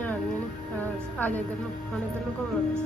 ਇਕੱਠੀਆਂ ਆ ਨੇ। ਹਾਂ, ਆ ਜਾ ਇੱਧਰ ਨੂੰ ਹੁਣ ਇੱਧਰ ਨੂੰ ਘੁੰਮਣਾ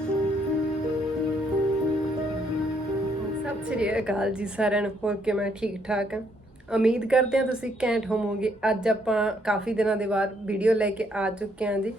ਸਤਿ ਸ੍ਰੀ ਅਕਾਲ ਜੀ ਸਾਰਿਆਂ ਨੂੰ ਹੋਰ ਕਿਵੇਂ ਠੀਕ ਠਾਕ? ਆ ਉਮੀਦ ਕਰਦੇ ਹਾਂ ਤੁਸੀਂ ਕੈਂਟ ਹੋਵੋਗੇ। ਅੱਜ ਆਪਾਂ ਕਾਫੀ ਦਿਨਾਂ ਦੇ ਬਾਅਦ ਵੀਡੀਓ ਲੈ ਕੇ ਆ ਚੁੱਕੇ ਹਾਂ ਜੀ।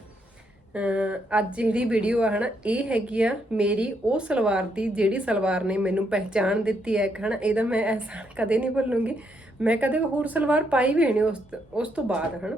ਅਹ ਅੱਜ ਜਿਹੜੀ ਵੀਡੀਓ ਆ ਹਨਾ ਇਹ ਹੈਗੀ ਆ ਮੇਰੀ ਉਹ ਸਲਵਾਰ ਦੀ ਜਿਹੜੀ ਸਲਵਾਰ ਨੇ ਮੈਨੂੰ ਪਹਿਚਾਣ ਦਿੱਤੀ ਹੈ ਹਨਾ ਇਹਦਾ ਮੈਂ ਅਹਿਸਾਨ ਕਦੇ ਨਹੀਂ ਭੁੱਲੂੰਗੀ। ਮੈਂ ਕਦੇ ਹੋਰ ਸਲਵਾਰ ਪਾਈ ਵੀ ਨਹੀਂ ਉਸ ਉਸ ਤੋਂ ਬਾਅਦ ਹਨਾ।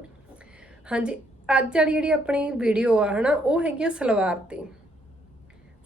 ਹਾਂਜੀ ਅੱਜ ਵਾਲੀ ਜਿਹੜੀ ਆਪਣੀ ਵੀਡੀਓ ਆ ਹਨਾ, ਉਹ ਹੈਗੀ ਆ ਸਲਵਾਰ ਤੇ।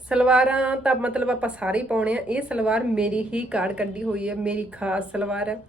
ਸਲਵਾਰਾਂ ਤਾਂ ਮਤਲਬ ਆਪਾਂ ਸਾਰੇ ਪਾਉਣੇ ਆ। ਇਹ ਸਲਵਾਰ ਮੇਰੀ ਹੀ ਕਾਰਡ ਕੱਢੀ ਹੋਈ ਹੈ ਮੇਰੀ ਖਾਸ ਸਲਵਾਰ ਹੈ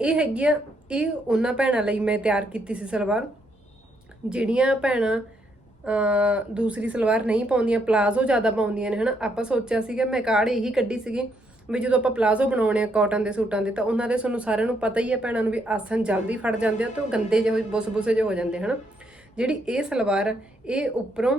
ਇਹ ਹੈਗੀ ਆ, ਇਹ ਉਹਨਾਂ ਭੈਣਾਂ ਲਈ ਮੈਂ ਤਿਆਰ ਕੀਤੀ ਸੀ ਸਲਵਾਰ। ਜਿਹੜੀਆਂ ਭੈਣਾਂ ਦੂਸਰੀ ਸਲਵਾਰ ਨਹੀਂ ਪਾਉਂਦੀਆਂ, ਪਲਾਜ਼ੋ ਜ਼ਿਆਦਾ ਪਾਉਂਦੀਆਂ ਨੇ, ਹਨਾ। ਆਪਾਂ ਸੋਚਿਆ ਸੀਗਾ, ਮੈਂ ਕਾਰਡ ਇਹੀ ਕੱਢੀ ਸੀਗੀ ਵੀ ਜਦੋਂ ਆਪਾਂ ਪਲਾਜ਼ੋ ਬਣਾਉਣੇ ਆ ਕਾਟਨ ਦੇ ਸੂਟਾਂ ਦੇ, ਤਾਂ ਉਹਨਾਂ ਦੇ ਤੁਹਾਨੂੰ ਸਾਰਿਆਂ ਨੂੰ ਪਤਾ ਹੀ ਹੈ ਭੈਣਾਂ ਨੂੰ ਵੀ ਆਸਨ ਜਲਦੀ ਫੜ ਜਾਂਦੇ ਆ ਤੇ ਉਹ ਗੰਦੇ ਜਿਹੇ ਬੁਸ ਬੁਸੇ ਜਿਹੇ ਹੋ ਜਾਂਦੇ ਹਨਾ। ਜਿਹੜੀ ਇਹ ਸਲਵਾਰ ਇਹ ਉੱਪਰੋਂ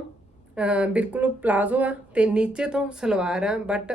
ਬਿਲਕੁਲ ਪਲਾਜ਼ੋ ਆ ਤੇ ਨੀਚੇ ਤੋਂ ਸਲਵਾਰ ਆ ਬਟ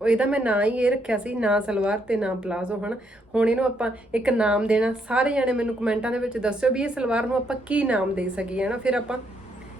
ਇਹਦਾ ਮੈਂ ਨਾਂ ਹੀ ਇਹ ਰੱਖਿਆ ਸੀ, ਨਾ ਸਲਵਾਰ ਤੇ ਨਾ ਪਲਾਜ਼ੋ, ਹਨ? ਹੁਣ ਇਹਨੂੰ ਆਪਾਂ ਇੱਕ ਨਾਮ ਦੇਣਾ। ਸਾਰੇ ਜਣੇ ਮੈਨੂੰ ਕਮੈਂਟਾਂ ਦੇ ਵਿੱਚ ਦੱਸਿਓ ਵੀ ਇਹ ਸਲਵਾਰ ਨੂੰ ਆਪਾਂ ਕੀ ਨਾਮ ਦੇ ਸਕੀਏ ਨਾ ਫਿਰ ਆਪਾਂ,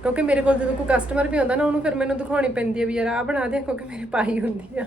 ਕਿਉਂਕਿ ਮੇਰੇ ਕੋਲ ਜਦੋਂ ਕੋਈ ਕਸਟਮਰ ਵੀ ਆਉਂਦਾ ਨਾ, ਉਹਨੂੰ ਫਿਰ ਮੈਨੂੰ ਦਿਖਾਉਣੀ ਪੈਂਦੀ ਹੈ ਵੀ ਯਾਰ ਆਹ ਬਣਾ ਦੇ, ਕਿਉਂਕਿ ਮੇਰੀ ਪਾਈ ਹੁੰਦੀ ਆ।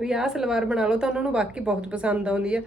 ਵੀ ਆਹ ਸਲਵਾਰ ਬਣਾ ਲਓ ਤਾਂ ਉਹਨਾਂ ਨੂੰ ਵਾਕਈ ਬਹੁਤ ਪਸੰਦ ਆਉਂਦੀ ਆ।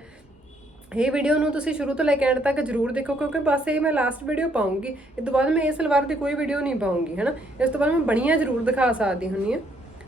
ਇਹ ਵੀਡੀਓ ਨੂੰ ਤੁਸੀਂ ਸ਼ੁਰੂ ਤੋਂ ਲੈ ਕੇ ਐਂਡ ਤੱਕ ਜਰੂਰ ਦੇਖੋ ਕਿਉਂਕਿ ਬਸ ਇਹ ਮੈਂ ਲਾਸਟ ਵੀਡੀਓ ਪਾਉਂਗੀ। ਇਸ ਤੋਂ ਬਾਅਦ ਮੈਂ ਇਹ ਸਲਵਾਰ ਦੀ ਕੋਈ ਵੀਡੀਓ ਨਹੀਂ ਪਾਉਂਗੀ ਹਨਾ? ਇਸ ਤੋਂ ਬਾਅਦ ਮੈਂ ਬਣੀਆਂ ਜਰੂਰ ਦਿਖਾ ਸਕਦੀ ਹੁੰਨੀ ਆ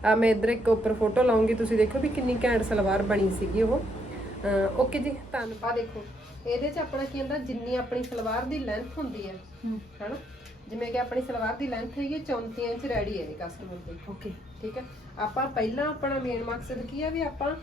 ਆ ਮੈਂ ਇੱਧਰ ਇੱਕ ਉੱਪਰ ਫੋਟੋ ਲਾਉਂਗੀ ਤੁਸੀਂ ਦੇਖੋ ਵੀ ਕਿੰਨੀ ਘੈਂਟ ਸਲਵਾਰ ਬਣੀ ਸੀਗੀ ਉਹ। ਓਕੇ ਜੀ ਧੰਨਵਾਦ ਦੇਖੋ। ਇਹਦੇ 'ਚ ਆਪਣਾ ਕੀ ਹੁੰਦਾ ਜਿੰਨੀ ਆਪਣੀ ਸਲਵਾਰ ਦੀ ਲੈਂਥ ਹੁੰਦੀ ਹੈ ਹਨਾ? ਜਿਵੇਂ ਕਿ ਆਪਣੀ ਸਲਵਾਰ ਦੀ ਲੈਂਥ ਹੈਗੀ 34 ਇੰਚ ਰੈਡੀ ਹੈ ਇਹ ਕਸਟਮਰ ਦੀ। ਓਕੇ। ਠੀਕ ਹੈ? ਆਪਾਂ ਪਹਿਲਾਂ ਆਪਣਾ ਮੇਨ ਮਕਸਦ ਕੀ ਹੈ ਵੀ ਆਪਾਂ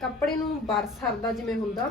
ਕੱਪੜੇ ਨੂੰ ਬਰਸਰਦਾ ਜਿਵੇਂ ਹੁੰਦਾ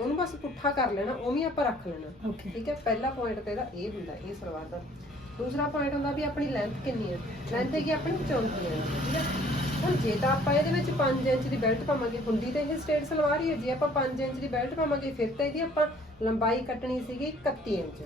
ਉਹਨੂੰ ਬਸ ਪੁੱਠਾ ਕਰ ਲੈਣਾ ਉਵੇਂ ਆਪਾਂ ਰੱਖ ਲੈਣਾ। ਠੀਕ ਹੈ? ਪਹਿਲਾ ਪੁਆਇੰਟ ਤੇ ਇਹਦਾ ਇਹ ਹੁੰਦਾ ਇਹ ਸਲਵਾਰ ਦਾ। ਦੂਸਰਾ ਪੁਆਇੰਟ ਹੁੰਦਾ ਵੀ ਆਪਣੀ ਲੈਂਥ ਕਿੰਨੀ ਹੈ? ਲੈਂਥ ਹੈਗੀ ਆਪਣੀ 34 ਹੈ। ਠੀਕ ਹੈ? ਹੁਣ ਜੇ ਤਾਂ ਆਪਾਂ ਇਹਦੇ ਵਿੱਚ 5 ਇੰਚ ਦੀ ਬੈਲਟ ਪਾਵਾਂਗੇ ਹੁੰਦੀ ਤਾਂ ਇਹ ਸਟੇਟ ਸਲਵਾਰ ਹੀ ਹੈ। ਜੇ ਆਪਾਂ 5 ਇੰਚ ਦੀ ਬੈਲਟ ਪਾਵਾਂਗੇ ਫਿਰ ਤਾਂ ਇਹਦੀ ਆਪਾਂ ਲੰਬਾਈ ਕੱਟਣੀ ਸੀਗੀ 31 ਇੰਚ।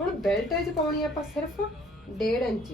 ਹੁਣ ਬੈਲਟ ਇਹ 'ਚ ਪਾਉਣੀ ਆਪਾਂ ਸਿਰਫ 1.5 ਇੰਚ।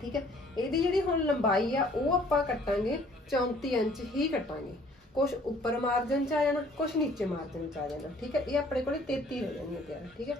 ਠੀਕ ਹੈ? ਇਹਦੀ ਜਿਹੜੀ ਹੁਣ ਲੰਬਾਈ ਆ ਉਹ ਆਪਾਂ ਕੱਟਾਂਗੇ 34 ਇੰਚ ਹੀ ਕੱਟਾਂਗੇ। ਕੁਝ ਉੱਪਰ ਮਾਰਜਨ ਚ ਆ ਜਾਣਾ ਕੁਝ ਨੀਚੇ ਮਾਰਜਨ ਚ ਆ ਜਾਣਾ, ਠੀਕ ਹੈ? ਇਹ ਆਪਣੇ ਕੋਲੇ 33 ਹੋ ਜਾਣਗੇ ਤਿਆਰ, ਠੀਕ ਹੈ?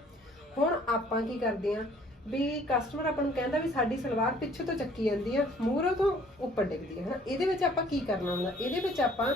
ਹੁਣ ਆਪਾਂ ਕੀ ਕਰਦੇ ਆ ਵੀ ਕਸਟਮਰ ਆਪਾਂ ਨੂੰ ਕਹਿੰਦਾ ਵੀ ਸਾਡੀ ਸਲਵਾਰ ਪਿੱਛੇ ਤੋਂ ਚੱਕੀ ਜਾਂਦੀ ਆ, ਮੂਹਰੋਂ ਤੋਂ ਉੱਪਰ ਡਿੱਗਦੀ ਹੈ ਹਨਾ? ਇਹਦੇ ਵਿੱਚ ਆਪਾਂ ਕੀ ਕਰਨਾ ਹੁੰਦਾ? ਇਹਦੇ ਵਿੱਚ ਆਪਾਂ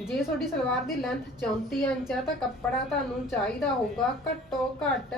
ਜੇ ਤੁਹਾਡੀ ਸਲਵਾਰ ਦੀ ਲੈਂਥ 34 ਇੰਚ ਆ, ਤਾਂ ਕੱਪੜਾ ਤੁਹਾਨੂੰ ਚਾਹੀਦਾ ਹੋਊਗਾ ਘੱਟੋ ਘੱਟ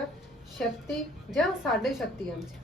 36 ਜਾਂ 36.5 ਇੰਚ।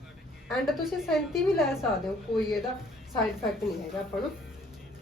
ਐਂਡ ਤੁਸੀਂ 37 ਵੀ ਲੈ ਸਕਦੇ ਹੋ, ਕੋਈ ਇਹਦਾ ਸਾਈਡ ਇਫੈਕਟ ਨਹੀਂ ਹੈਗਾ ਆਪਾਂ ਨੂੰ।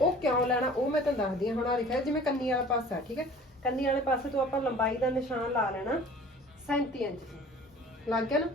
ਉਹ ਕਿਉਂ ਲੈਣਾ? ਉਹ ਮੈਂ ਤੁਹਾਨੂੰ ਦੱਸਦੀ ਹਾਂ ਹੁਣ ਆ ਲਿਖਿਆ ਜਿਵੇਂ ਕੰਨੀ ਵਾਲਾ ਪਾਸਾ, ਠੀਕ ਹੈ? ਕੰਨੀ ਵਾਲੇ ਪਾਸੇ ਤੋਂ ਆਪਾਂ ਲੰਬਾਈ ਦਾ ਨਿਸ਼ਾਨ ਲਾ ਲੈਣਾ 37 ਇੰਚ ਤੇ। ਲੱਗ ਗਿਆ ਨਾ?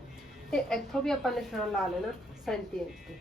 ਤੇ ਇੱਥੋਂ ਵੀ ਆਪਾਂ ਨਿਸ਼ਾਨ ਲਾ ਲੈਣਾ 37 ਇੰਚ ਤੇ।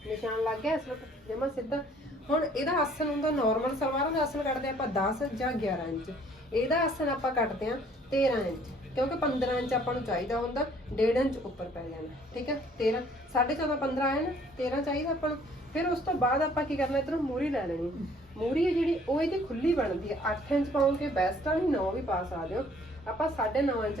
ਨਿਸ਼ਾਨ ਲੱਗ ਗਿਆ ਇਸ ਵਕਤ, ਜਮਾ ਸਿੱਧਾ। ਹੁਣ ਇਹਦਾ ਆਸਨ ਹੁੰਦਾ ਨਾਰਮਲ ਸਲਵਾਰ ਦਾ ਆਸਨ ਕੱਟਦੇ ਆਪਾਂ 10 ਜਾਂ 11 ਇੰਚ। ਇਹਦਾ ਆਸਨ ਆਪਾਂ ਕੱਟਦੇ ਆ 13 ਇੰਚ। ਕਿਉਂਕਿ 15 ਇੰਚ ਆਪਾਂ ਨੂੰ ਚਾਹੀਦਾ ਹੁੰਦਾ 1.5 ਇੰਚ ਉੱਪਰ ਪੈ ਜਾਣਾ ਠੀਕ ਹੈ? 13 14.5 15 ਆਇਆ ਨਾ 13 ਚਾਹੀਦਾ ਆਪਾਂ ਨੂੰ। ਫਿਰ ਉਸ ਤੋਂ ਬਾਅਦ ਆਪਾਂ ਕੀ ਕਰਨਾ ਇਧਰੋਂ ਮੂਰੀ ਲੈ ਲੈਣੀ। ਮੂਰੀ ਹੈ ਜਿਹੜੀ ਉਹ ਇਹਦੀ ਖੁੱਲੀ ਬਣਦੀ ਹੈ। 8 ਇੰਚ ਪਾਉਂਗੇ ਬੈਸਟ ਆ ਨਹੀਂ 9 ਵੀ ਪਾ ਸਕਦੇ ਹੋ। ਆਪਾਂ 9.5 ਇੰਚ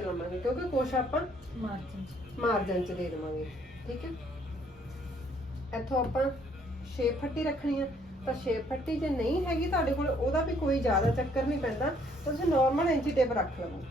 ਲਵਾਂਗੇ ਕਿਉਂਕਿ ਕੁਛ ਆਪਾਂ ਮਾਰਜਨ ਮਾਰਜਨ ਚ ਦੇ ਦੇਵਾਂਗੇ ਠੀਕ ਹੈ? ਇੱਥੋਂ ਆਪਾਂ ਸ਼ੇਪ ਫੱਟੀ ਰੱਖਣੀ ਆ। ਤਾਂ ਸ਼ੇਪ ਫੱਟੀ ਜੇ ਨਹੀਂ ਹੈਗੀ ਤੁਹਾਡੇ ਕੋਲ ਉਹਦਾ ਵੀ ਕੋਈ ਜ਼ਿਆਦਾ ਚੱਕਰ ਨਹੀਂ ਪੈਂਦਾ। ਤੁਸੀਂ ਨਾਰਮਲ ਇੰਚੀ ਟੇਪ ਰੱਖ ਲਵੋ।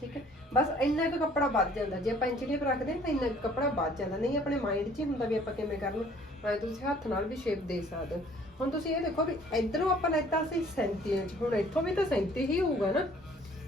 ਠੀਕ ਹੈ? ਬਸ ਇੰਨਾ ਕੁ ਕੱਪੜਾ ਵੱਧ ਜਾਂਦਾ। ਜੇ ਆਪਾਂ ਇੰਚੀ ਟੇਪ ਰੱਖਦੇ ਹਾਂ ਤਾਂ ਇੰਨਾ ਕੁ ਕੱਪੜਾ ਵੱਧ ਜਾਂਦਾ। ਨਹੀਂ, ਆਪਣੇ ਮਾਈਂਡ 'ਚ ਹੀ ਹੁੰਦਾ ਵੀ ਆਪਾਂ ਕਿਵੇਂ ਕਰਨਾ। ਐ ਤੁਸੀਂ ਹੱਥ ਨਾਲ ਵੀ ਸ਼ੇਪ ਦੇ ਸਕਦੇ ਹੋ। ਹੁਣ ਤੁਸੀਂ ਇਹ ਦੇਖੋ ਵੀ ਇਧਰੋਂ ਆਪਾਂ ਲੈਤਾ ਸੀ 37 ਇੰਚ ਹੁਣ ਇੱਥੋਂ ਵੀ ਤਾਂ 37 ਹੀ ਹੋਊਗਾ ਨਾ।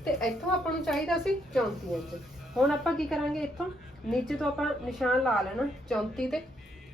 ਤੇ ਇੱਥੋਂ ਆਪਾਂ ਨੂੰ ਚਾਹੀਦਾ ਸੀ 34 ਇੰਚ ਹੁਣ ਆਪਾਂ ਕੀ ਕਰਾਂਗੇ ਇੱਥੋਂ? ਨੀਚੇ ਤੋਂ ਆਪਾਂ ਨਿਸ਼ਾਨ ਲਾ ਲੈਣਾ 34 ਤੇ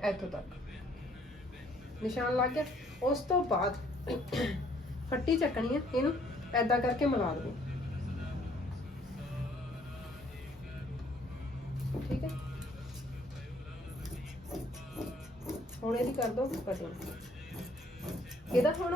ਇੱਥੋਂ ਤੱਕ। ਨਿਸ਼ਾਨ ਲੱਗ ਗਿਆ ਉਸ ਤੋਂ ਬਾਅਦ ਫੱਟੀ ਚੱਕਣੀ ਹੈ ਇਹਨੂੰ ਐਦਾਂ ਕਰਕੇ ਮਿਲਾ ਦਿਓ ਠੀਕ ਹੈ। ਹੁਣ ਇਹਦੀ ਕਰ ਦੋ ਕਟਿੰਗ ਇਹਦਾ ਹੁਣ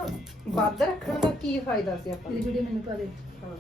ਵੱਧ ਰੱਖਣ ਦਾ ਕੀ ਫਾਇਦਾ ਸੀ ਆਪਾਂ ਨੂੰ? ਇਹ ਜਿਹੜੀ ਮੈਨੂੰ ਪਾ ਦੇ। ਹਾਂ।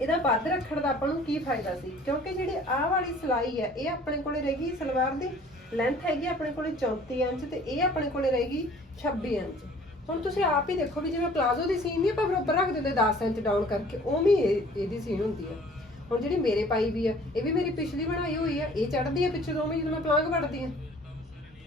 ਇਹਦਾ ਵੱਧ ਰੱਖਣ ਦਾ ਆਪਾਂ ਨੂੰ ਕੀ ਫਾਇਦਾ ਸੀ? ਕਿਉਂਕਿ ਜਿਹੜੀ ਆਹ ਵਾਲੀ ਸਲਾਈ ਹੈ ਇਹ ਆਪਣੇ ਕੋਲੇ ਰਹੇਗੀ ਸਲਵਾਰ ਦੀ ਲੈਂਥ ਹੈਗੀ ਆਪਣੇ ਕੋਲੇ 34 ਇੰਚ ਤੇ ਇਹ ਆਪਣੇ ਕੋਲੇ ਰਹੇਗੀ 26 ਇੰਚ। ਹੁਣ ਤੁਸੀਂ ਆਪ ਹੀ ਦੇਖੋ ਵੀ ਜਿਵੇਂ ਪਲਾਜ਼ੋ ਦੀ ਸੀਨ ਨਹੀਂ ਆਪਾਂ ਬਰੋਬਰ ਰੱਖ ਦਿੰਦੇ 10 ਇੰਚ ਡਾਊਨ ਕਰਕੇ ਉਵੇਂ ਇਹਦੀ ਸੀਨ ਹੁੰਦੀ ਹੈ। ਹੁਣ ਜਿਹੜੀ ਮੇਰੇ ਪਾਈ ਵੀ ਹੈ ਇਹ ਵੀ ਮੇਰੀ ਪਿਛਲੀ ਬਣਾਈ ਹੋਈ ਹੈ ਇਹ ਚੜਦੀ ਹੈ ਪਿੱਛੇ ਦੋਵੇਂ ਜਦੋਂ ਮੈਂ ਪਲਾਂਗ ਵੜਦੀ ਹਾਂ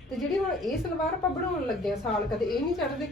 ਤੇ ਜਿਹੜੀ ਹੁਣ ਇਹ ਸਲਵਾਰ ਆਪਾਂ ਬਣਾਉਣ ਲੱਗੇ ਆ ਸਾਲ ਕਦੇ ਇਹ ਨਹੀਂ ਚੜਦੇ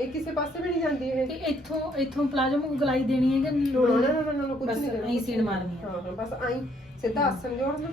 ਇਹ ਕਿਸੇ ਪਾਸੇ ਵੀ ਨਹੀਂ ਜਾਂਦੀ ਇਹ। ਇਹ ਇੱਥੋਂ ਇੱਥੋਂ ਪਲਾਜ਼ੋ ਨੂੰ ਗਲਾਈ ਦੇਣੀ ਹੈ ਜਾਂ ਲੋੜ ਨਾ ਨਾ ਨਾ ਕੁਝ ਬਸ ਨਹੀਂ ਦੇਣਾ ਐਂ ਸੀਨ ਮਾਰਨੀ ਹੈ ਬਸ ਆਈ ਸਿੱਧਾ ਆਸਨ ਜੋੜਨਾ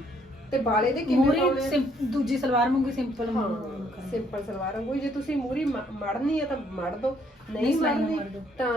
ਤੇ ਬਾਲੇ ਦੇ ਕਿਵੇਂ ਮੂਰੀ ਪਾਉਣੇ ਆ? ਦੂਜੀ ਸਲਵਾਰ ਮੰਗੀ ਸਿੰਪਲ ਹਾਂ ਸਿੰਪਲ ਸਲਵਾਰ ਵਾਂਗੂ ਜੇ ਤੁਸੀਂ ਮੂਰੀ ਮੜਨੀ ਹੈ ਤਾਂ ਮੜ ਦੋ। ਨਹੀਂ ਮੜਨੀ ਮੜ ਦਿਓ। ਤਾਂ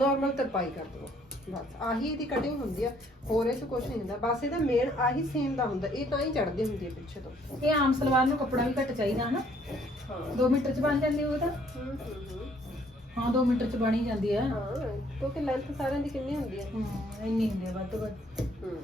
ਨਾਰਮਲ ਤਰਪਾਈ ਕਰ ਦਿਓ ਬਸ ਆਹੀ ਇਹਦੀ ਕਟਿੰਗ ਹੁੰਦੀ ਆ। ਹੋਰ ਇਹ ਚ ਕੁਝ ਨਹੀਂ ਹੁੰਦਾ। ਬਸ ਇਹਦਾ ਮੇਨ ਆਹੀ ਸੇਮ ਦਾ ਹੁੰਦਾ। ਇਹ ਤਾਂ ਹੀ ਚੜਦੀ ਹੁੰਦੀ ਹੈ ਪਿੱਛੇ ਤੋਂ। ਇਹ ਆਮ ਸਲਵਾਰ ਨੂੰ ਕੱਪੜਾ ਵੀ ਘੱਟ ਚਾਹੀਦਾ ਹਨਾ? ਹਾਂ। 2 ਮੀਟਰ ਚ ਬਣ ਜਾਂਦੀ ਉਹ ਤਾਂ? ਹੂੰ ਹੂੰ ਹੂੰ। ਹਾਂ 2 ਮੀਟਰ ਚ ਬਣ ਜਾਂਦੀ ਆ। ਹਾਂ ਕਿਉਂਕਿ ਲੈਂਥ ਸਾਰਿਆਂ ਦੀ ਕਿੰਨੀ ਹੁੰਦੀ ਹੈ ਹਾਂ ਇੰਨੀ ਹੁੰਦੀ ਆ ਵੱਧ ਤੋਂ ਵੱਧ। ਹੂੰ।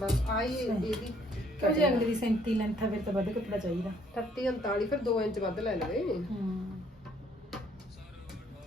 ਬਸ ਆਹੀ ਇਹਦੀ ਕਿਉਂ ਜੇ ਅਗਲੇ ਦੀ 37 ਲੈਂਥ ਆ ਫਿਰ ਤਾਂ ਵੱਧ ਕੱਪੜਾ ਚਾਹੀਦਾ। 38 39 ਫਿਰ 2 ਇੰਚ ਵੱਧ ਲੈ ਲਵੇ। ਹੂੰ।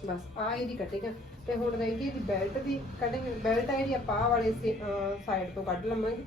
ਬਸ ਆ ਇਹਦੀ ਕਟਿੰਗ ਆ। ਤੇ ਹੁਣ ਰਹਿ ਗਈ ਇਹਦੀ ਬੈਲਟ ਦੀ ਕਟਿੰਗ ਬੈਲਟ ਹੈ ਜਿਹੜੀ ਆਪਾਂ ਆਹ ਵਾਲੇ ਸਾਈਡ ਤੋਂ ਕੱਢ ਲਵਾਂਗੇ।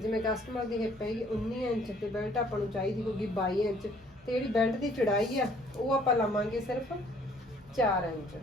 ਜਿਵੇਂ ਕਸਟਮਰ ਦੀ ਹਿੱਪ ਹੈਗੀ 19 ਇੰਚ ਤੇ ਬੈਲਟ ਆਪਾਂ ਨੂੰ ਚਾਹੀਦੀ ਹੋਊਗੀ 22 ਇੰਚ। ਤੇ ਜਿਹੜੀ ਬੈਲਟ ਦੀ ਚੜਾਈ ਆ ਉਹ ਆਪਾਂ ਲਵਾਂਗੇ ਸਿਰਫ 4 ਇੰਚ।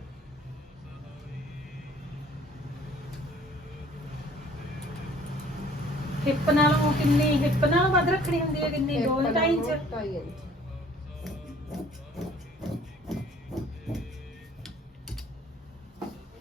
ਹਿੱਪ ਨਾਲੋਂ ਕਿੰਨੀ ਹਿੱਪ ਨਾਲੋਂ ਵੱਧ ਰੱਖਣੀ ਹੁੰਦੀ ਹੈ ਕਿੰਨੀ? 2 Hip 2.5 ਇੰਚ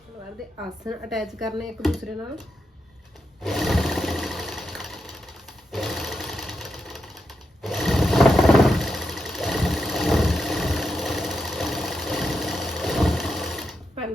ਸਲਵਾਰ ਦੇ ਆਸਨ ਅਟੈਚ ਕਰਨੇ ਇੱਕ ਦੂਸਰੇ ਨਾਲ।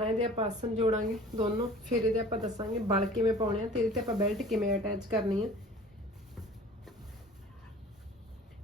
ਪਹਿਲਾਂ ਇਹਦੇ ਆਪਾਂ ਆਸਣ ਜੋੜਾਂਗੇ ਦੋਨੋਂ, ਫਿਰ ਇਹਦੇ ਆਪਾਂ ਦੱਸਾਂਗੇ ਬਲ ਕਿਵੇਂ ਪਾਉਣੇ ਆ ਤੇ ਇਹਦੇ ਤੇ ਆਪਾਂ ਬੈਲਟ ਕਿਵੇਂ ਅਟੈਚ ਕਰਨੀ ਆ।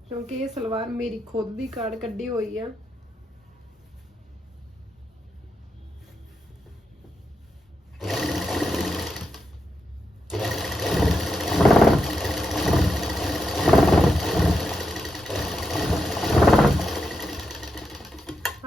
ਕਿਉਂਕਿ ਇਹ ਸਲਵਾਰ ਮੇਰੀ ਖੁਦ ਦੀ ਕਾਰਡ ਕੱਢੀ ਹੋਈ ਆ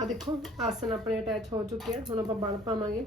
ਦੇਖੋ ਆਸਨ ਆਪਣੇ ਅਟੈਚ ਹੋ ਚੁੱਕੇ ਆ, ਹੁਣ ਆਪਾਂ ਬਲ ਪਾਵਾਂਗੇ।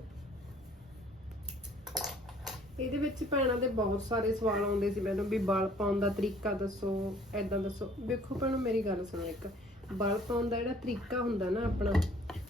ਇਹਦੇ ਵਿੱਚ ਭੈਣਾਂ ਦੇ ਬਹੁਤ ਸਾਰੇ ਸਵਾਲ ਆਉਂਦੇ ਸੀ ਮੈਨੂੰ ਵੀ ਬਲ ਪਾਉਣ ਦਾ ਤਰੀਕਾ ਦੱਸੋ ਐਦਾਂ ਦੱਸੋ। ਵੇਖੋ ਭੈਣੋ, ਮੇਰੀ ਗੱਲ ਸੁਣੋ ਇੱਕ। ਬਲ ਪਾਉਣ ਦਾ ਜਿਹੜਾ ਤਰੀਕਾ ਹੁੰਦਾ ਨਾ ਆਪਣਾ,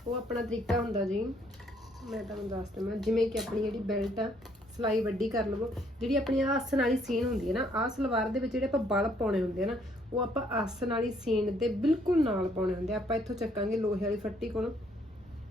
ਉਹ ਆਪਣਾ ਤਰੀਕਾ ਹੁੰਦਾ ਜੀ। ਮੈਂ ਤੁਹਾਨੂੰ ਦੱਸ ਦਵਾਂ, ਜਿਵੇਂ ਕਿ ਆਪਣੀ ਜਿਹੜੀ ਬੈਲਟ ਆ, ਸਲਾਈ ਵੱਡੀ ਕਰ ਲਵੋ। ਜਿਹੜੀ ਆਪਣੀ ਆਹ ਆਸਨ ਵਾਲੀ ਸੀਨ ਹੁੰਦੀ ਹੈ ਨਾ, ਆਹ ਸਲਵਾਰ ਦੇ ਵਿੱਚ ਜਿਹੜੇ ਆਪਾਂ ਬਲ ਪਾਉਣੇ ਹੁੰਦੇ ਆ ਨਾ, ਉਹ ਆਪਾਂ ਆਸਨ ਵਾਲੀ ਸੀਨ ਦੇ ਬਿਲਕੁਲ ਨਾਲ ਪਾਉਣੇ ਹੁੰਦੇ ਆ। ਆਪਾਂ ਇੱਥੋਂ ਚੱਕਾਂਗੇ ਲੋਹੇ ਵਾਲੀ ਫੱਟੀ ਕੋਲੋਂ।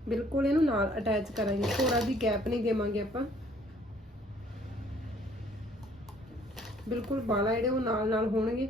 ਬਿਲਕੁਲ ਇਹਨੂੰ ਨਾਲ ਅਟੈਚ ਕਰਾਂਗੇ। ਥੋੜਾ ਵੀ ਗੈਪ ਨਹੀਂ ਦੇਵਾਂਗੇ ਆਪਾਂ। ਬਿਲਕੁਲ ਬਾਲਾ ਜਿਹੜੇ ਉਹ ਨਾਲ ਨਾਲ ਹੋਣਗੇ।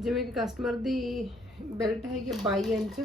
ਜਿਵੇਂ ਕਿ ਕਸਟਮਰ ਦੀ ਬੈਲਟ ਹੈਗੀ ਆ 22 ਇੰਚ।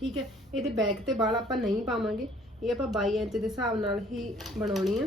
ਠੀਕ ਹੈ, ਇਹਦੇ ਬੈਕ ਤੇ ਬਾਲ ਆਪਾਂ ਨਹੀਂ ਪਾਵਾਂਗੇ। ਇਹ ਆਪਾਂ 22 ਇੰਚ ਦੇ ਹਿਸਾਬ ਨਾਲ ਹੀ ਬਣਾਉਣੀ ਆ।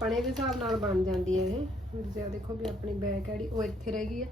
ਪਣੇ ਦੇ ਹਿਸਾਬ ਨਾਲ ਬਣ ਜਾਂਦੀ ਹੈ ਇਹ। ਤੁਸੀਂ ਆਹ ਦੇਖੋ ਵੀ ਆਪਣੀ ਬੈਕ ਜਿਹੜੀ, ਉਹ ਇੱਥੇ ਰਹਿ ਗਈ ਹੈ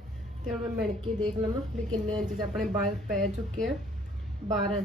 ਤੇ ਹੁਣ ਮੈਂ ਮਿਣ ਕੇ ਦੇਖ ਲਵਾਂ ਵੀ ਕਿੰਨੇ ਇੰਚ ਦੇ ਆਪਣੇ ਬਾਲ ਪੈ ਚੁੱਕੇ ਆ। 12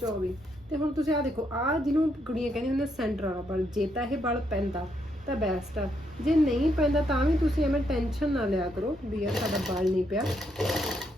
24 ਤੇ ਹੁਣ ਤੁਸੀਂ ਆਹ ਦੇਖੋ, ਆਹ ਜਿਹਨੂੰ ਕੁੜੀਆਂ ਕਹਿੰਦੀਆਂ ਹੁੰਦੀਆਂ ਸੈਂਟਰ ਵਾਲਾ ਬਲ ਜੇ ਤਾਂ ਇਹ ਬਲ ਪੈਂਦਾ, ਤਾਂ ਬੈਸਟ ਆ। ਜੇ ਨਹੀਂ ਪੈਂਦਾ ਤਾਂ ਵੀ ਤੁਸੀਂ ਐਵੇਂ ਟੈਨਸ਼ਨ ਨਾ ਲਿਆ ਕਰੋ ਵੀ ਯਾਰ ਸਾਡਾ ਬਲ ਨਹੀਂ ਪਿਆ।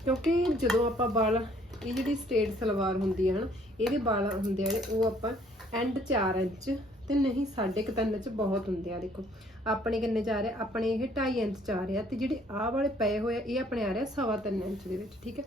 ਕਿਉਂਕਿ ਜਦੋਂ ਆਪਾਂ ਬਲ ਇਹ ਜਿਹੜੀ ਸਟੇਟ ਸਲਵਾਰ ਹੁੰਦੀ ਹੈ ਨਾ, ਇਹਦੇ ਬਾਲ ਹੁੰਦੇ ਆ, ਉਹ ਆਪਾਂ ਐਂਡ 4 ਇੰਚ ਤੇ ਨਹੀਂ, ਸਾਢੇ ਕੁ ਚ ਬਹੁਤ ਹੁੰਦੇ ਆ, ਦੇਖੋ। ਆਪਣੇ ਕਿੰਨੇ ਚ ਆ ਰਿਹਾ, ਆਪਣੇ ਇਹ 2.5 ਇੰਚ ਚ ਆ ਰਿਹਾ ਤੇ ਜਿਹੜੇ ਆਹ ਵਾਲੇ ਪਏ ਹੋਏ ਆ, ਇਹ ਆਪਣੇ ਆ ਰਿਹਾ ਸਵਾ ਤਿੰਨ ਇੰਚ ਦੇ ਵਿੱਚ, ਠੀਕ ਹੈ?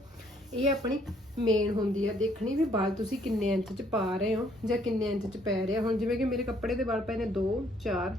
ਇਹ ਆਪਣੀ ਮੇਨ ਹੁੰਦੀ ਆ, ਦੇਖਣੀ ਵੀ ਵਾਲ ਤੁਸੀਂ ਕਿੰਨੇ ਇੰਚ ਚ ਪਾ ਰਹੇ ਹੋ ਜਾਂ ਕਿੰਨੇ ਇੰਚ ਚ ਪੈ ਰਿਹਾ। ਹੁਣ ਜਿਵੇਂ ਕਿ ਮੇਰੇ ਕੱਪੜੇ ਦੇ ਵਾਲ ਪਏ ਨੇ 2 4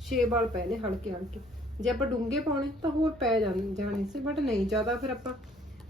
6 ਵਾਲ ਪਏ ਨੇ ਹਲਕੇ ਹਲਕੇ। ਜੇ ਆਪਾਂ ਡੂੰਘੇ ਪਾਉਣੇ ਤਾਂ ਹੋਰ ਪੈ ਜਾਣੇ ਸੀ ਬਟ ਨਹੀਂ, ਜ਼ਿਆਦਾ ਫਿਰ ਆਪਾਂ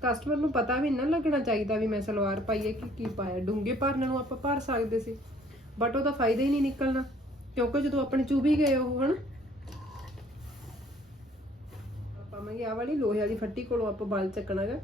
ਕਸਟਮਰ ਨੂੰ ਪਤਾ ਵੀ ਨਾ ਲੱਗਣਾ ਚਾਹੀਦਾ ਵੀ ਮੈਂ ਸਲਵਾਰ ਪਾਈ ਹੈ ਕਿ ਕੀ ਪਾਇਆ। ਡੂੰਘੇ ਭਰਨ ਨੂੰ ਆਪਾਂ ਭਰ ਸਕਦੇ ਸੀ ਬਟ ਉਹਦਾ ਫਾਇਦਾ ਹੀ ਨਹੀਂ ਨਿਕਲਣਾ, ਕਿਉਂਕਿ ਜਦੋਂ ਆਪਣੇ ਚੁਭੀ ਗਏ ਉਹ, ਹਨ? ਆਪਾਂ ਆਹ ਵਾਲੀ ਲੋਹੇ ਵਾਲੀ ਫੱਟੀ ਕੋਲੋਂ ਆਪਾਂ ਬਲ ਚੱਕਣਾਗਾ।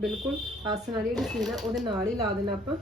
ਬਿਲਕੁਲ ਆਸਨ ਵਾਲੀ ਜਿਹੜੀ ਸੀਨ ਆ, ਉਹਦੇ ਨਾਲ ਹੀ ਲਾ ਦੇਣਾ ਆਪਾਂ।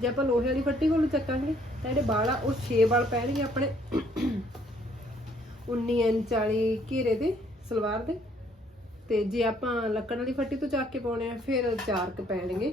ਜੇ ਆਪਾਂ ਲੋਹੇ ਵਾਲੀ ਫੱਟੀ ਕੋਲੋਂ ਚੱਕਾਂਗੇ, ਤਾਂ ਜਿਹੜੇ ਵਾਲ ਆ ਉਹ 6 ਵਾਲ ਪੈਣਗੇ ਆਪਣੇ। 19 ਇੰਚ ਵਾਲੀ ਘੇਰੇ ਦੇ, ਸਲਵਾਰ ਦੇ। ਤੇ ਜੇ ਆਪਾਂ ਲੱਕੜ ਵਾਲੀ ਫੱਟੀ ਤੋਂ ਚੱਕ ਕੇ ਪਾਉਣੇ ਆ, ਫਿਰ ਚਾਰ ਕ ਪੈਣਗੇ।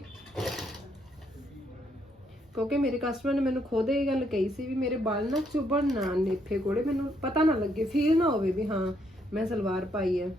ਕਿਉਂਕਿ ਮੇਰੇ ਕਸਟਮਰ ਨੇ ਮੈਨੂੰ ਖੁਦ ਇਹ ਗੱਲ ਕਹੀ ਸੀ ਵੀ ਮੇਰੇ ਬਾਲ ਨਾ ਚੁਭਣ ਨਾ ਨੇਫੇ ਕੋਲੇ ਮੈਨੂੰ ਪਤਾ ਨਾ ਲੱਗੇ ਫੀਲ ਨਾ ਹੋਵੇ ਵੀ ਹਾਂ, ਮੈਂ ਸਲਵਾਰ ਪਾਈ ਹੈ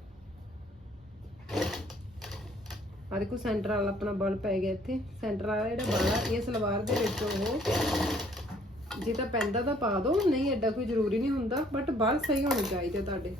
ਆ ਦੇਖੋ ਸੈਂਟਰ ਵਾਲਾ ਆਪਣਾ ਬਲ ਪੈ ਗਿਆ ਇੱਥੇ। ਸੈਂਟਰ ਵਾਲਾ ਜਿਹੜਾ ਬਲ ਆ, ਇਹ ਸਲਵਾਰ ਦੇ ਵਿੱਚ ਉਹ ਜੇ ਤਾਂ ਪੈਂਦਾ ਤਾਂ ਪਾ ਦੋ, ਨਹੀਂ ਐਡਾ ਕੋਈ ਜ਼ਰੂਰੀ ਨਹੀਂ ਹੁੰਦਾ ਬਟ ਬਲ ਸਹੀ ਹੋਣੇ ਚਾਹੀਦੇ ਤੁਹਾਡੇ।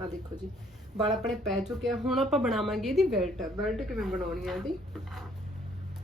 ਆ ਦੇਖੋ ਜੀ, ਬਲ ਆਪਣੇ ਪੈ ਚੁੱਕੇ ਆ ਹੁਣ ਆਪਾਂ ਬਣਾਵਾਂਗੇ ਇਹਦੀ ਬੈਲਟ ਬੈਲਟ ਕਿਵੇਂ ਬਣਾਉਣੀ ਆ ਇਹਦੀ?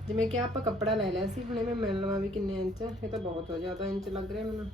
ਜਿਵੇਂ ਕਿ ਆਪਾਂ ਕੱਪੜਾ ਲੈ ਲਿਆ ਸੀ, ਹੁਣੇ ਮੈਂ ਮਿਲ ਲਵਾਂ ਵੀ ਕਿੰਨੇ ਇੰਚ ਆ। ਇਹ ਤਾਂ ਬਹੁਤ ਜ਼ਿਆਦਾ ਇੰਚ ਲੱਗ ਰਿਹਾ ਮੈਨੂੰ।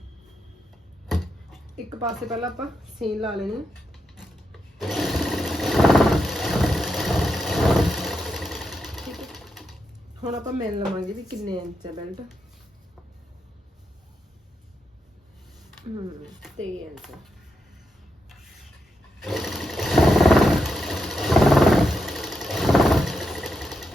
ਇੱਕ ਪਾਸੇ ਪਹਿਲਾਂ ਆਪਾਂ ਸੀਨ ਲਾ ਲੈਣੀ ਆ। ਠੀਕ ਹੈ ਹੁਣ ਆਪਾਂ ਮਿਲ ਲਵਾਂਗੇ ਵੀ ਕਿੰਨੇ ਇੰਚ ਹੈ ਬੈਲਟ। ਹੂੰ 23 ਇੰਚ।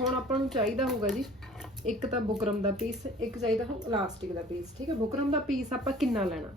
ਹੁਣ ਆਪਾਂ ਨੂੰ ਚਾਹੀਦਾ ਹੋਊਗਾ ਜੀ, ਇੱਕ ਤਾਂ ਬੁਕਰਮ ਦਾ ਪੀਸ ਇੱਕ ਚਾਹੀਦਾ ਹੋ ਇਲਾਸਟਿਕ ਦਾ ਪੀਸ ਠੀਕ ਹੈ? ਬੁਕਰਮ ਦਾ ਪੀਸ ਆਪਾਂ ਕਿੰਨਾ ਲੈਣਾ?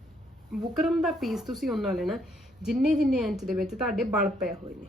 ਬੁਕਰਮ ਦਾ ਪੀਸ ਤੁਸੀਂ ਉਹਨਾਂ ਲੈਣਾ ਜਿੰਨੇ ਜਿੰਨੇ ਇੰਚ ਦੇ ਵਿੱਚ ਤੁਹਾਡੇ ਬਲ ਪਏ ਹੋਏ ਨੇ।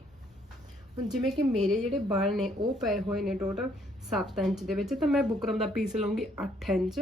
ਹੁਣ ਜਿਵੇਂ ਕਿ ਮੇਰੇ ਜਿਹੜੇ ਬਲ ਨੇ ਉਹ ਪਏ ਹੋਏ ਨੇ ਟੋਟਲ 7 ਇੰਚ ਦੇ ਵਿੱਚ ਤਾਂ ਮੈਂ ਬੁਕਰਮ ਦਾ ਪੀਸ ਲਵਾਂਗੀ 8 ਇੰਚ।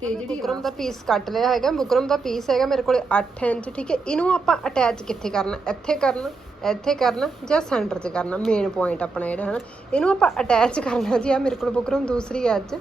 ਤੇ ਜਿਹੜੀ ਬੁਕਰਮ ਦਾ ਪੀਸ ਕੱਟ ਲਿਆ ਹੈਗਾ। ਬੁਕਰਮ ਦਾ ਪੀਸ ਹੈਗਾ ਮੇਰੇ ਕੋਲੇ 8 ਇੰਚ ਠੀਕ ਹੈ? ਇਹਨੂੰ ਆਪਾਂ ਅਟੈਚ ਕਿੱਥੇ ਕਰਨਾ? ਇੱਥੇ ਕਰਨਾ ਇੱਥੇ ਕਰਨਾ ਜਾਂ ਸੈਂਟਰ 'ਚ ਕਰਨਾ? ਮੇਨ ਪੁਆਇੰਟ ਆਪਣਾ ਜਿਹੜਾ ਹੈ ਨਾ ਇਹਨੂੰ ਆਪਾਂ ਅਟੈਚ ਕਰਨਾ ਜੀ ਆ ਮੇਰੇ ਕੋਲ ਬੁਕਰਮ ਦੂਸਰੀ ਹੈ ਅੱਜ।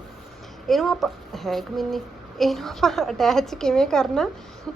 ਇਹਨੂੰ ਆਪਾਂ ਹੈ ਕਮੀਨੀ ਇਹਨੂੰ ਆਪਾਂ ਅਟੈਚ ਕਿਵੇਂ ਕਰਨਾ?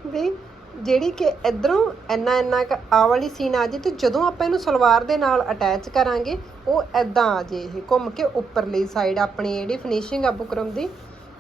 ਵੀ ਜਿਹੜੀ ਕਿ ਇਧਰੋਂ ਇੰਨਾ ਇੰਨਾ ਕੁ ਵਾਲੀ ਸੀਨ ਆ ਜੇ ਤੇ ਜਦੋਂ ਆਪਾਂ ਇਹਨੂੰ ਸਲਵਾਰ ਦੇ ਨਾਲ ਅਟੈਚ ਕਰਾਂਗੇ, ਉਹ ਐਦਾਂ ਆ ਜੇ ਇਹ ਘੁੰਮ ਕੇ ਉੱਪਰਲੀ ਸਾਈਡ ਆਪਣੀ ਜਿਹੜੀ ਫਿਨਿਸ਼ਿੰਗ ਆ ਬੁਕਰਮ ਦੀ,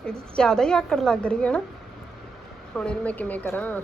ਇਹਦੇ ਜ਼ਿਆਦਾ ਹੀ ਆਕੜ ਲੱਗ ਰਹੀ ਹੈ ਨਾ। ਹੁਣ ਇਹਨੂੰ ਮੈਂ ਕਿਵੇਂ ਕਰਾਂ?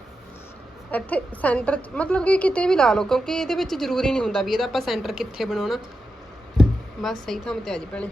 ਇੱਥੇ ਸੈਂਟਰ ਮਤਲਬ ਕਿ ਕਿਤੇ ਵੀ ਲਾ ਲਓ, ਕਿਉਂਕਿ ਇਹਦੇ ਵਿੱਚ ਜ਼ਰੂਰੀ ਨਹੀਂ ਹੁੰਦਾ ਵੀ ਇਹਦਾ ਆਪਾਂ ਸੈਂਟਰ ਕਿੱਥੇ ਬਣਾਉਣਾ। ਬਸ ਸਹੀ ਥਾਂ ਤੇ ਆ ਜੀ ਭੈਣੇ।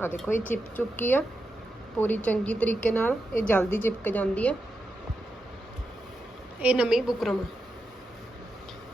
ਆ ਦੇਖੋ, ਇਹ ਚਿਪ ਚੁੱਕੀ ਆ। ਪੂਰੀ ਚੰਗੀ ਤਰੀਕੇ ਨਾਲ ਇਹ ਜਲਦੀ ਚਿਪਕ ਜਾਂਦੀ ਹੈ। ਇਹ ਨਵੀਂ ਬੁਕਰਮ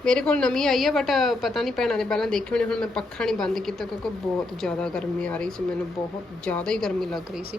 ਮੇਰੇ ਕੋਲ ਨਵੀਂ ਆਈ ਆ ਬਟ ਪਤਾ ਨਹੀਂ ਭੈਣਾਂ ਨੇ ਪਹਿਲਾਂ ਦੇਖੀ ਹੋਣੀ, ਹੁਣ ਮੈਂ ਪੱਖਾ ਨਹੀਂ ਬੰਦ ਕੀਤਾ ਕਿਉਂਕਿ ਬਹੁਤ ਜ਼ਿਆਦਾ ਗਰਮੀ ਆ ਰਹੀ ਸੀ, ਮੈਨੂੰ ਬਹੁਤ ਜ਼ਿਆਦਾ ਹੀ ਗਰਮੀ ਲੱਗ ਰਹੀ ਸੀ।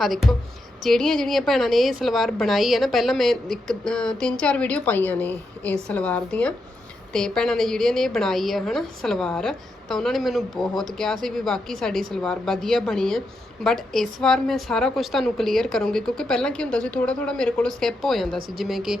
ਆ ਦੇਖੋ, ਜਿਹੜੀਆਂ ਜਿਹੜੀਆਂ ਭੈਣਾਂ ਨੇ ਇਹ ਸਲਵਾਰ ਬਣਾਈ ਹੈ ਨਾ, ਪਹਿਲਾਂ ਮੈਂ ਇੱਕ ਤਿੰਨ ਚਾਰ ਵੀਡੀਓ ਪਾਈਆਂ ਨੇ ਇਸ ਸਲਵਾਰ ਦੀਆਂ। ਤੇ ਭੈਣਾਂ ਨੇ ਜਿਹੜੀਆਂ ਨੇ ਇਹ ਬਣਾਈ ਹੈ ਹਨਾ, ਸਲਵਾਰ, ਤਾਂ ਉਹਨਾਂ ਨੇ ਮੈਨੂੰ ਬਹੁਤ ਕਿਹਾ ਸੀ ਵੀ ਬਾਕੀ ਸਾਡੀ ਸਲਵਾਰ ਵਧੀਆ ਬਣੀ ਹੈ ਬਟ ਇਸ ਵਾਰ ਮੈਂ ਸਾਰਾ ਕੁਝ ਤੁਹਾਨੂੰ ਕਲੀਅਰ ਕਰੂੰਗੀ, ਕਿਉਂਕਿ ਪਹਿਲਾਂ ਕੀ ਹੁੰਦਾ ਸੀ ਥੋੜਾ ਥੋੜਾ ਮੇਰੇ ਕੋਲ ਸਕਿਪ ਹੋ ਜਾਂਦਾ ਸੀ, ਜਿਵੇਂ ਕਿ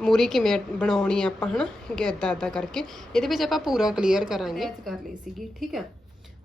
ਮੂਰੀ ਕਿਵੇਂ ਬਣਾਉਣੀ ਆ ਆਪਾਂ, ਹਨਾ ਕਿ ਇਦਾਂ ਇਦਾਂ ਕਰਕੇ। ਇਹਦੇ ਵਿੱਚ ਆਪਾਂ ਪੂਰਾ ਕਲੀਅਰ ਕਰਾਂਗੇ। ਅਟੈਚ ਕਰ ਲਈ ਸੀਗੀ, ਠੀਕ ਹੈ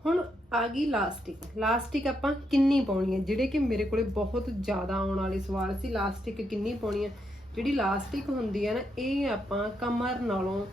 ਹੁਣ ਆ ਗਈ ਲਾਸਟਿਕ। ਲਾਸਟਿਕ ਆਪਾਂ ਕਿੰਨੀ ਪਾਉਣੀ ਹੈ ਜਿਹੜੇ ਕਿ ਮੇਰੇ ਕੋਲੇ ਬਹੁਤ ਜ਼ਿਆਦਾ ਆਉਣ ਵਾਲੇ ਸਵਾਲ ਸੀ, ਲਾਸਟਿਕ ਕਿੰਨੀ ਪਾਉਣੀ ਹੈ ਜਿਹੜੀ ਲਾਸਟਿਕ ਹੁੰਦੀ ਹੈ ਨਾ, ਇਹ ਆਪਾਂ ਕਮਰ ਨਾਲੋਂ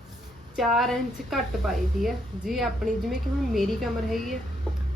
4 ਇੰਚ ਘੱਟ ਪਾਈਦੀ ਹੈ। ਜੇ ਆਪਣੀ, ਜਿਵੇਂ ਕਿ ਹੁਣ ਮੇਰੀ ਕਮਰ ਹੈਗੀ ਹੈ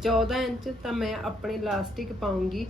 14 ਇੰਚ, ਤਾਂ ਮੈਂ ਆਪਣੇ ਲਾਸਟਿਕ ਪਾਉਂਗੀ।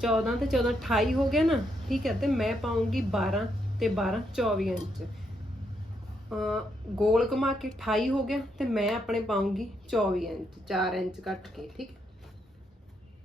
14 ਤੇ 14 28 ਹੋ ਗਿਆ ਨਾ, ਠੀਕ ਹੈ, ਤੇ ਮੈਂ ਪਾਉਂਗੀ 12 ਤੇ 12 24 ਇੰਚ। ਅਹ ਗੋਲ ਘੁਮਾ ਕੇ 28 ਹੋ ਗਿਆ, ਤੇ ਮੈਂ ਆਪਣੇ ਪਾਉਂਗੀ 24 ਇੰਚ 4 ਇੰਚ ਕੱਟ ਕੇ, ਠੀਕ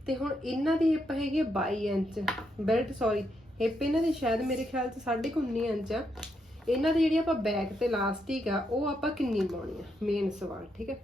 ਤੇ ਹੁਣ ਇਹਨਾਂ ਦੀ ਹਿੱਪ ਹੈਗੀ ਹੈ 22 ਇੰਚ, ਬੈਲਟ ਸੌਰੀ ਹਿੱਪ ਇਹਨਾਂ ਦੀ ਸ਼ਾਇਦ ਮੇਰੇ ਖਿਆਲ ਚ 19.5 ਇੰਚ ਆ। ਇਹਨਾਂ ਦੀ ਜਿਹੜੀ ਆਪਾਂ ਬੈਕ ਤੇ ਲਾਸਟਿਕ ਆ, ਉਹ ਆਪਾਂ ਕਿੰਨੀ ਪਾਉਣੀ ਆ? ਮੇਨ ਸਵਾਲ, ਠੀਕ ਹੈ?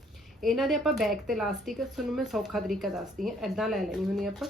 ਇਹਨਾਂ ਦੇ ਆਪਾਂ ਬੈਕ ਤੇ ਲਾਸਟਿਕ ਤੁਹਾਨੂੰ ਮੈਂ ਸੌਖਾ ਤਰੀਕਾ ਦੱਸਦੀ ਹਾਂ ਐਦਾਂ ਲੈ ਲੈਣੀ ਹੁੰਦੀ ਆਪਾਂ।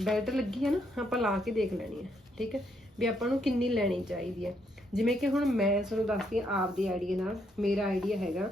ਬੈਲਟ ਲੱਗੀ ਆ ਨਾ, ਆਪਾਂ ਲਾ ਕੇ ਦੇਖ ਲੈਣੀ ਆ, ਠੀਕ ਹੈ? ਵੀ ਆਪਾਂ ਨੂੰ ਕਿੰਨੀ ਲੈਣੀ ਚਾਹੀਦੀ ਹੈ ਜਿਵੇਂ ਕਿ ਹੁਣ ਮੈਂ ਤੁਹਾਨੂੰ ਦੱਸਦੀ ਹਾਂ ਆਪ ਦੀ ਆਈਡੀਆ ਨਾਲ, ਮੇਰਾ ਆਈਡੀਆ ਹੈਗਾ,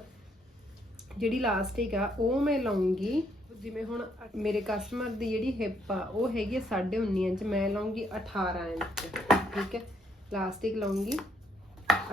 ਜਿਹੜੀ ਲਾਸਟਿਕ ਆ, ਉਹ ਮੈਂ ਲਾਉਂਗੀ ਜਿਵੇਂ ਹੁਣ ਮੇਰੇ ਕਸਟਮਰ ਦੀ ਜਿਹੜੀ ਹਿੱਪ ਆ, ਉਹ ਹੈਗੀ ਆ 19.5 ਇੰਚ, ਮੈਂ ਲਾਉਂਗੀ 18 ਇੰਚ ਠੀਕ ਹੈ? ਲਾਸਟਿਕ ਲਾਉਂਗੀ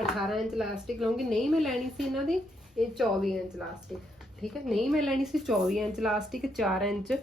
18 ਇੰਚ ਲਾਸਟਿਕ ਲਾਉਂਗੀ, ਨਹੀਂ ਮੈਂ ਲੈਣੀ ਸੀ ਇਹਨਾਂ ਦੀ, ਇਹ 24 ਇੰਚ ਲਾਸਟਿਕ ਠੀਕ ਹੈ? ਨਹੀਂ ਮੈਂ ਲੈਣੀ ਸੀ 24 ਇੰਚ ਲਾਸਟਿਕ 4 ਇੰਚ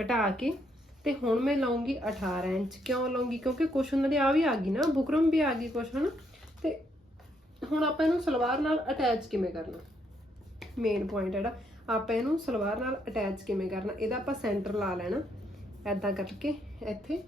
ਘਟਾ ਕੇ, ਤੇ ਹੁਣ ਮੈਂ ਲਾਉਂਗੀ 18 ਇੰਚ, ਕਿਉਂ ਲਾਉਂਗੀ? ਕਿਉਂਕਿ ਕੁਛ ਉਹਨਾਂ ਦੀ ਆ ਵੀ ਆ ਗਈ ਨਾ, ਬੁਕਰਮ ਵੀ ਆ ਗਈ ਕੁਛ, ਹਨਾ? ਤੇ ਹੁਣ ਆਪਾਂ ਇਹਨੂੰ ਸਲਵਾਰ ਨਾਲ ਅਟੈਚ ਕਿਵੇਂ ਕਰਨਾ? ਮੇਨ ਪੁਆਇੰਟ ਜਿਹੜਾ। ਆਪਾਂ ਇਹਨੂੰ ਸਲਵਾਰ ਨਾਲ ਅਟੈਚ ਕਿਵੇਂ ਕਰਨਾ, ਇਹਦਾ ਆਪਾਂ ਸੈਂਟਰ ਲਾ ਲੈਣਾ। ਐਦਾਂ ਕਰਕੇ ਇੱਥੇ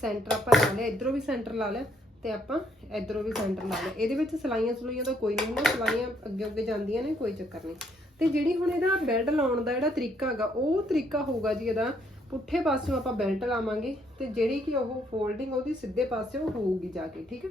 ਸੈਂਟਰ ਆਪਾਂ ਲਾ ਲਿਆ, ਇਧਰੋਂ ਵੀ ਸੈਂਟਰ ਲਾ ਲਿਆ ਤੇ ਆਪਾਂ ਇਧਰੋਂ ਵੀ ਸੈਂਟਰ ਲਾ ਲਿਆ। ਇਹਦੇ ਵਿੱਚ ਸਲਾਈਆਂ ਸਲੂਈਆਂ ਤਾਂ ਕੋਈ ਨਹੀਂ ਹੁੰਦਾ ਸਲਾਈਆਂ ਅੱਗੇ ਅੱਗੇ ਜਾਂਦੀਆਂ ਨੇ, ਕੋਈ ਚੱਕਰ ਨਹੀਂ। ਤੇ ਜਿਹੜੀ ਹੁਣ ਇਹਦਾ ਬੈਲਟ ਲਾਉਣ ਦਾ ਜਿਹੜਾ ਤਰੀਕਾ ਹੈਗਾ, ਉਹ ਤਰੀਕਾ ਹੋਊਗਾ ਜੀ ਇਹਦਾ, ਪੁੱਠੇ ਪਾਸਿਓਂ ਆਪਾਂ ਬੈਲਟ ਲਾਵਾਂਗੇ ਤੇ ਜਿਹੜੀ ਕਿ ਉਹ ਫੋਲਡਿੰਗ ਉਹਦੀ ਸਿੱਧੇ ਪਾਸਿਓਂ ਹੋਊਗੀ ਜਾ ਕੇ, ਠੀਕ ਹੈ?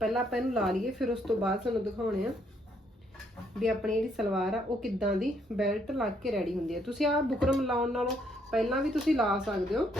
ਪਹਿਲਾਂ ਆਪਾਂ ਇਹਨੂੰ ਲਾ ਲਈਏ, ਫਿਰ ਉਸ ਤੋਂ ਬਾਅਦ ਤੁਹਾਨੂੰ ਦਿਖਾਉਣੇ ਆ। ਵੀ ਆਪਣੀ ਜਿਹੜੀ ਸਲਵਾਰ ਆ, ਉਹ ਕਿੱਦਾਂ ਦੀ ਬੈਲਟ ਲੱਗ ਕੇ ਰੈਡੀ ਹੁੰਦੀ ਹੈ ਤੁਸੀਂ ਆ ਬੁਕਰਮ ਲਾਉਣ ਨਾਲੋਂ ਪਹਿਲਾਂ ਵੀ ਤੁਸੀਂ ਲਾ ਸਕਦੇ ਹੋ।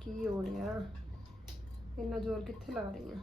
ਕੀ ਹੋ ਰਿਹਾ? ਇੰਨਾ ਜ਼ੋਰ ਕਿੱਥੇ ਲਾ ਰਹੀ ਆ?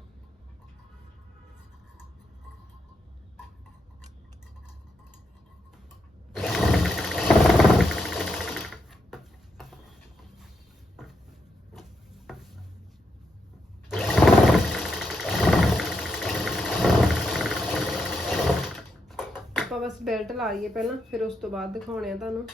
ਬਸ ਬੈਲਟ ਲਾ ਲਈਏ ਪਹਿਲਾਂ, ਫਿਰ ਉਸ ਤੋਂ ਬਾਅਦ ਦਿਖਾਉਣੇ ਆ ਤੁਹਾਨੂੰ।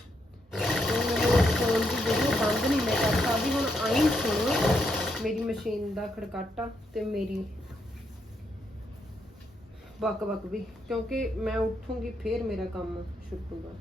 ਫੋਨ ਦੀ ਵੀਡੀਓ ਬੰਦ ਨਹੀਂ ਮੈਂ ਕਰ ਸਕਦੀ ਹੁਣ ਆਈ ਸੁਣੋ ਮੇਰੀ ਮਸ਼ੀਨ ਦਾ ਖੜਕਾਟਾ ਤੇ ਮੇਰੀ ਬਕ ਬਕ ਵੀ, ਕਿਉਂਕਿ ਮੈਂ ਉੱਠੂੰਗੀ ਫੇਰ ਮੇਰਾ ਕੰਮ ਛੁੱਟੂਗਾ।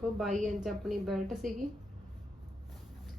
ਕੋ 22 ਇੰਚ ਆਪਣੀ ਬੈਲਟ ਸੀਗੀ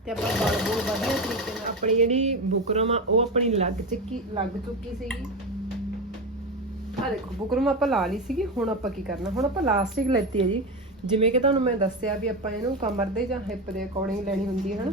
ਤੇ ਆਪਾਂ ਬਹੁਤ ਵਧੀਆ ਤਰੀਕੇ ਨਾਲ ਆਪਣੀ ਜਿਹੜੀ ਬੁਕਰਮ ਆ, ਉਹ ਆਪਣੀ ਲੱਗ ਚੁੱਕੀ ਲੱਗ ਚੁੱਕੀ ਸੀਗੀ। ਆ ਦੇਖੋ ਬੁਕਰਮ ਆਪਾਂ ਲਾ ਲਈ ਸੀਗੀ, ਹੁਣ ਆਪਾਂ ਕੀ ਕਰਨਾ? ਹੁਣ ਆਪਾਂ ਲਾਸਟਿਕ ਲੈਤੀ ਹੈ ਜੀ। ਜਿਵੇਂ ਕਿ ਤੁਹਾਨੂੰ ਮੈਂ ਦੱਸਿਆ ਵੀ ਆਪਾਂ ਇਹਨੂੰ ਕਮਰ ਦੇ ਜਾਂ ਹਿੱਪ ਦੇ ਅਕੋਰਡਿੰਗ ਲੈਣੀ ਹੁੰਦੀ ਹੈ, ਹਨਾ?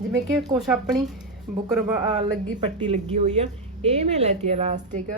ਜਿਵੇਂ ਕਿ ਕੁਛ ਆਪਣੀ ਬੁਕਰ ਲੱਗੀ, ਪੱਟੀ ਲੱਗੀ ਹੋਈ ਆ, ਇਹ ਮੈਂ ਲੈਤੀ ਹੈ ਇਲਾਸਟਿਕ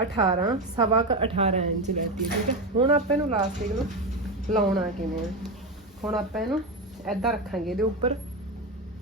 18 ਸਵਾ ਕ 18 ਇੰਚ ਲੈਤੀ ਠੀਕ ਹੈ? ਹੁਣ ਆਪਾਂ ਇਹਨੂੰ ਲਾਸਟਿਕ ਨੂੰ ਲਾਉਣਾ ਕਿਵੇਂ ਆ? ਹੁਣ ਆਪਾਂ ਇਹਨੂੰ ਐਦਾਂ ਰੱਖਾਂਗੇ ਇਹਦੇ ਉੱਪਰ।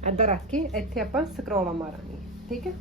ਐਦਾਂ ਰੱਖ ਕੇ ਇੱਥੇ ਆਪਾਂ ਸਕਰੋਲਾ ਮਾਰਾਂਗੇ, ਠੀਕ ਹੈ?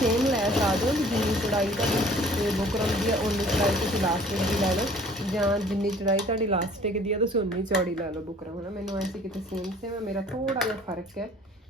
ਸੇਮ ਲੈ ਸਕਦੇ ਹੋ ਵੀ ਜਿੰਨੀ ਚੜਾਈ ਤੁਹਾਡੀ ਬੁਕਰਮ ਦੀ ਹੈ ਉਨੀ ਚੜਾਈ ਤੁਸੀਂ ਲਾਸਟਿਕ ਦੀ ਲੈ ਲਓ। ਜਾਂ ਜਿੰਨੀ ਚੜਾਈ ਤੁਹਾਡੀ ਲਾਸਟਿਕ ਦੀ ਹੈ ਤੁਸੀਂ ਉਨੀ ਚੌੜੀ ਲੈ ਲਓ ਬੁਕਰਮ ਹਨਾ ਮੈਨੂੰ ਐਂ ਸੀ ਕਿਤੇ ਸੇਮ ਸੇਮ ਹੈ ਮੇਰਾ ਥੋੜਾ ਜਿਹਾ ਫ਼ਰਕ ਹੈ।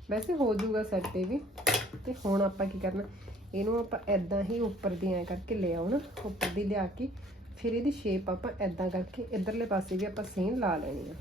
ਵੈਸੇ ਹੋ ਜਾਊਗਾ ਸੈੱਟ ਇਹ ਵੀ। ਤੇ ਹੁਣ ਆਪਾਂ ਕੀ ਕਰਨਾ, ਇਹਨੂੰ ਆਪਾਂ ਐਦਾਂ ਹੀ ਉੱਪਰ ਦੀ ਐ ਕਰਕੇ ਲੈ ਆਉਣਾ ਉੱਪਰ ਦੀ ਲਿਆ ਕੇ, ਫਿਰ ਇਹਦੀ ਸ਼ੇਪ ਆਪਾਂ ਐਦਾਂ ਕਰਕੇ ਇਧਰਲੇ ਪਾਸੇ ਵੀ ਆਪਾਂ ਸੇਮ ਲਾ ਲੈਣੀ ਆ।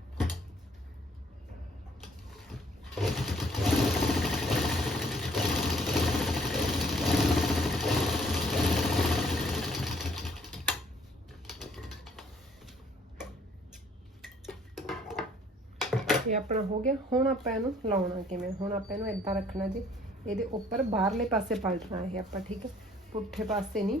ਇਹ ਆਪਣਾ ਹੋ ਗਿਆ। ਹੁਣ ਆਪਾਂ ਇਹਨੂੰ ਲਾਉਣਾ ਕਿਵੇਂ? ਹੁਣ ਆਪਾਂ ਇਹਨੂੰ ਇਦਾਂ ਰੱਖਣਾ ਜੀ। ਇਹਦੇ ਉੱਪਰ ਬਾਹਰਲੇ ਪਾਸੇ ਪਲਟਣਾ ਇਹ ਆਪਾਂ, ਠੀਕ ਹੈ? ਪੁੱਠੇ ਪਾਸੇ ਨਹੀਂ।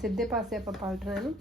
ਸਿੱਧੇ ਪਾਸੇ ਆਪਾਂ ਪਲਟਣਾ ਇਹਨੂੰ।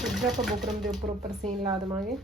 ਸਿੱਧਾ ਆਪਾਂ ਬੁਕਰਮ ਦੇ ਉੱਪਰ ਉੱਪਰ ਸੀਨ ਲਾ ਦੇਵਾਂਗੇ।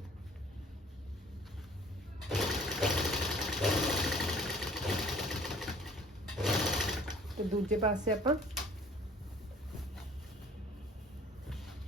ਤੇ ਦੂਜੇ ਪਾਸੇ ਆਪਾਂ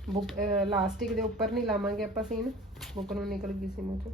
ਬੁੱਕ ਲਾਸਟਿਕ ਦੇ ਉੱਪਰ ਨਹੀਂ ਲਾਵਾਂਗੇ ਆਪਾਂ ਸੀਨ ਬੁੱਕ ਨੂੰ ਨਿਕਲ ਗਈ ਸੀ ਮੂੰਹ ਚੋਂ।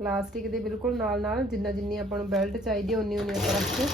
ਲਾਸਟਿਕ ਦੇ ਬਿਲਕੁਲ ਨਾਲ ਨਾਲ ਜਿੰਨਾ ਜਿੰਨੀ ਆਪਾਂ ਨੂੰ ਬੈਲਟ ਚਾਹੀਦੀ ਉਨੀ ਉਨੀ ਆਪਾਂ ਰੱਖ ਕੇ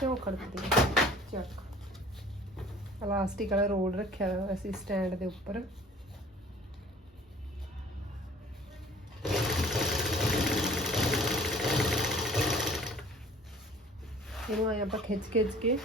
ਕਿਉਂ ਖੜਕਦੀ ਹੈ? ਚੱਕ। ਇਲਾਸਟਿਕ ਵਾਲਾ ਰੋਡ ਰੱਖਿਆ ਅਸੀਂ ਸਟੈਂਡ ਦੇ ਉੱਪਰ। ਇਹਨੂੰ ਆਏ ਆਪਾਂ ਖਿੱਚ ਖਿੱਚ ਕੇ ਆਈ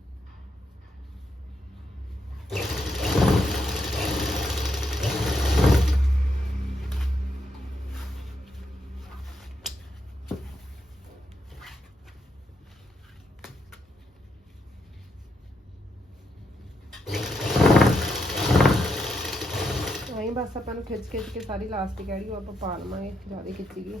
ਬਸ ਆਪਾਂ ਨੂੰ ਖਿੱਚ ਖਿੱਚ ਕੇ ਸਾਰੀ ਲਾਸਟਿਕ ਜਿਹੜੀ ਉਹ ਆਪਾਂ ਪਾ ਲਵਾਂਗੇ, ਜ਼ਿਆਦਾ ਖਿੱਚੀ ਗਈ।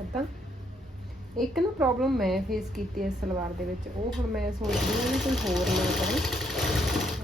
ਏਦਾਂ। ਇੱਕ ਨਾ ਪ੍ਰੋਬਲਮ ਮੈਂ ਫੇਸ ਕੀਤੀ ਇਸ ਸਲਵਾਰ ਦੇ ਵਿੱਚ। ਉਹ ਹੁਣ ਮੈਂ ਸੋਚਦੀ ਹਾਂ ਵੀ ਕੋਈ ਹੋਰ ਨਾ ਕਰੇ।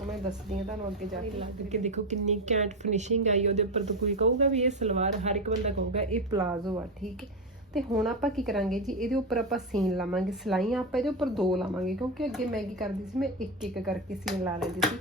ਉਹ ਮੈਂ ਦੱਸਦੀ ਹਾਂ ਤੁਹਾਨੂੰ ਅੱਗੇ ਜਾ ਕੇ। ਲੱਗ ਕੇ ਦੇਖੋ ਕਿੰਨੀ ਕੈਂਟ ਫਿਨਿਸ਼ਿੰਗ ਆਈ, ਉਹਦੇ ਉੱਪਰ ਤਾਂ ਕੋਈ ਕਹੂਗਾ ਵੀ ਇਹ ਸਲਵਾਰ ਹਰ ਇੱਕ ਬੰਦਾ ਕਹੂਗਾ ਇਹ ਪਲਾਜ਼ੋ ਆ, ਠੀਕ ਹੈ? ਤੇ ਹੁਣ ਆਪਾਂ ਕੀ ਕਰਾਂਗੇ ਜੀ? ਇਹਦੇ ਉੱਪਰ ਆਪਾਂ ਸੀਨ ਲਾਵਾਂਗੇ, ਸਲਾਈਆਂ ਆਪਾਂ ਇਹਦੇ ਉੱਪਰ ਦੋ ਲਾਵਾਂਗੇ, ਕਿਉਂਕਿ ਅੱਗੇ ਮੈਂ ਕੀ ਕਰਦੀ ਸੀ, ਮੈਂ ਇੱਕ ਇੱਕ ਕਰਕੇ ਸੀਨ ਲਾ ਲੈਂਦੀ ਸੀ।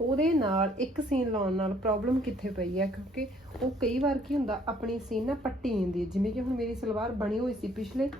ਉਹਦੇ ਨਾਲ ਇੱਕ ਸੀਨ ਲਾਉਣ ਨਾਲ ਪ੍ਰੋਬਲਮ ਕਿੱਥੇ ਪਈ ਹੈ ਕਿਉਂਕਿ ਉਹ ਕਈ ਵਾਰ ਕੀ ਹੁੰਦਾ, ਆਪਣੀ ਸੀਨ ਨਾ ਪੱਟੀ ਜਾਂਦੀ ਹੈ। ਜਿਵੇਂ ਕਿ ਹੁਣ ਮੇਰੀ ਸਲਵਾਰ ਬਣੀ ਹੋਈ ਸੀ ਪਿਛਲੇ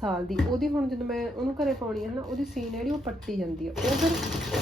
ਸਾਲ ਦੀ, ਉਹਦੀ ਹੁਣ ਜਦੋਂ ਮੈਂ ਉਹਨੂੰ ਘਰੇ ਪਾਉਣੀ ਹੈ ਹਨਾ, ਉਹਦੀ ਸੀਨ ਜਿਹੜੀ ਉਹ ਪੱਟੀ ਜਾਂਦੀ ਹੈ ਉਹ ਫਿਰ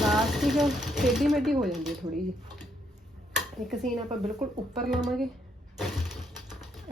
ਲਾਸਟਿਕ ਟੇਢੀ ਮੇਢੀ ਹੋ ਜਾਂਦੀ ਹੈ ਥੋੜੀ ਜਿਹੀ। ਇੱਕ ਸੀਨ ਆਪਾਂ ਬਿਲਕੁਲ ਉੱਪਰ ਲਾਵਾਂਗੇ।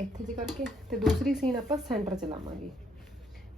ਇੱਥੇ ਜੇ ਕਰਕੇ ਤੇ ਦੂਸਰੀ ਸੀਨ ਆਪਾਂ ਸੈਂਟਰ ਚ ਲਾਵਾਂਗੇ।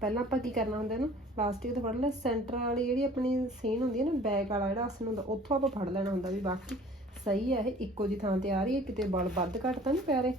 ਪਹਿਲਾਂ ਆਪਾਂ ਕੀ ਕਰਨਾ ਹੁੰਦਾ ਨਾ ਪਲਾਸਟਿਕ ਤੋਂ ਫੜ ਲੈ ਸੈਂਟਰ ਵਾਲੀ ਜਿਹੜੀ ਆਪਣੀ ਸੀਨ ਹੁੰਦੀ ਹੈ ਨਾ ਬੈਕ ਵਾਲਾ ਜਿਹੜਾ ਆਸਨ ਹੁੰਦਾ, ਉੱਥੋਂ ਆਪਾਂ ਫੜ ਲੈਣਾ ਹੁੰਦਾ ਵੀ ਬਾਕੀ ਸਹੀ ਹੈ ਇਹ, ਇੱਕੋ ਜੀ ਥਾਂ ਤੇ ਆ ਰਹੀ ਹੈ, ਕਿਤੇ ਬਲ ਵੱਧ ਘੱਟ ਤਾਂ ਨਹੀਂ ਪੈ ਰਹੇ।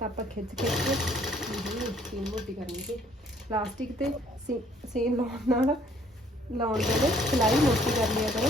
ਤਾਂ ਆਪਾਂ ਖਿੱਚ ਖਿੱਚ ਕੇ ਹੂੰ ਸੀਨ ਮੋਟੀ ਕਰਨੀ ਸੀ। ਪਲਾਸਟਿਕ ਤੇ ਸੀ- ਸੀਨ ਲਾਉਣ ਨਾਲ, ਲਾਉਣ ਦੇ ਲਈ ਸਿਲਾਈ ਮੋਟੀ ਕਰ ਲਿਆ ਕਰੋ।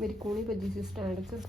ਮੇਰੀ ਕੋਣੀ ਵੱਜੀ ਸੀ ਸਟੈਂਡ 'ਚ।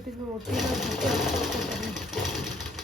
ਤੇ ਮੋਟੀ ਨਾਲ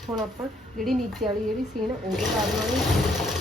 ਹੁਣ ਆਪਾਂ ਜਿਹੜੀ ਨੀਚੇ ਵਾਲੀ ਜਿਹੜੀ ਸੀਨ ਉਹ ਵੀ ਲਾ ਦੇਵਾਂਗੇ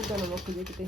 ਮਿਰਚਾਂ ਨਾ ਮੁੱਕ ਜੇ ਕਿਤੇ।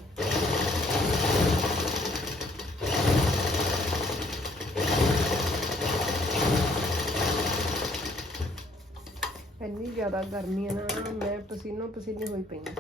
ਇੰਨੀ ਜ਼ਿਆਦਾ ਗਰਮੀ ਹੈ ਨਾ, ਮੈਂ ਪਸੀਨੋ ਪਸੀਨੀ ਹੋਈ ਪਈ ਹਾਂ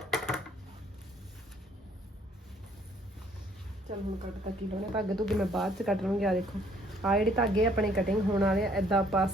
ਚਲ ਹੁਣ ਕੱਟ ਤੱਕ ਹੀ ਲਾਉਣੇ, ਧਾਗੇ ਤੋਂ ਮੈਂ ਬਾਅਦ ਚ ਕੱਟ ਲਵਾਂਗੀ ਆ ਦੇਖੋ। ਆ ਜਿਹੜੇ ਧਾਗੇ ਆਪਣੇ ਕਟਿੰਗ ਹੋਣ ਵਾਲੇ ਆ ਐਦਾਂ ਆਪਾਂ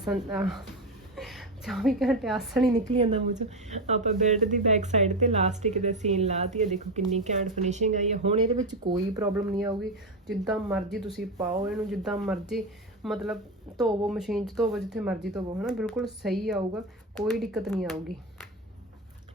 24 ਘੰਟੇ ਆਸਣ ਹੀ ਨਿਕਲੀ ਜਾਂਦਾ ਮੂੰਹ ਚੋਂ। ਆਪਾਂ ਬੈਲਟ ਦੀ ਬੈਕ ਸਾਈਡ ਤੇ ਲਾਸਟਿਕ ਦੇ ਸੀਨ ਲਾਤੀ ਹੈ ਦੇਖੋ ਕਿੰਨੀ ਘੈਂਟ ਫਿਨਿਸ਼ਿੰਗ ਆਈ ਹੈ ਹੁਣ ਇਹਦੇ ਵਿੱਚ ਕੋਈ ਪ੍ਰੋਬਲਮ ਨਹੀਂ ਆਊਗੀ। ਜਿੱਦਾਂ ਮਰਜ਼ੀ ਤੁਸੀਂ ਪਾਓ ਇਹਨੂੰ, ਜਿੱਦਾਂ ਮਰਜ਼ੀ, ਮਤਲਬ ਧੋਵੋ ਮਸ਼ੀਨ 'ਚ, ਧੋਵੋ ਜਿੱਥੇ ਮਰਜ਼ੀ ਧੋਵੋ, ਹਨਾ? ਬਿਲਕੁਲ ਸਹੀ ਆਊਗਾ, ਕੋਈ ਦਿੱਕਤ ਨਹੀਂ ਆਊਗੀ।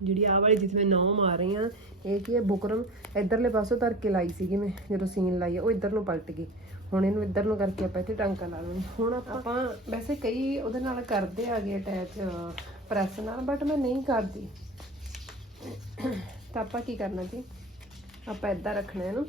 ਜਿਹੜੀ ਆਹ ਵਾਲੀ ਜਿੱਥੇ ਮੈਂ ਨੌ ਮਾਰ ਰਹੀ ਆ ਇਹ ਕੀ ਹੈ, ਬੁਕਰਮ? ਇਧਰਲੇ ਪਾਸੋਂ ਧਰ ਕੇ ਲਾਈ ਸੀਗੀ ਮੈਂ, ਜਦੋਂ ਸੀਨ ਲਾਈ ਆ, ਉਹ ਇਧਰ ਨੂੰ ਪਲਟ ਗਈ। ਹੁਣ ਇਹਨੂੰ ਇਧਰ ਨੂੰ ਕਰਕੇ ਆਪਾਂ ਇੱਥੇ ਟਾਂਕਾ ਲਾ ਲੈਣਾ ਹੁਣ ਆਪਾਂ ਵੈਸੇ ਕਈ ਉਹਦੇ ਨਾਲ ਕਰਦੇ ਆਗੇ ਅਟੈਚ ਪ੍ਰੈਸ ਨਾਲ ਬਟ ਮੈਂ ਨਹੀਂ ਕਰਦੀ। ਤਾਂ ਆਪਾਂ ਕੀ ਕਰਨਾ ਜੀ? ਆਪਾਂ ਇਦਾਂ ਰੱਖਣਾ ਇਹਨੂੰ।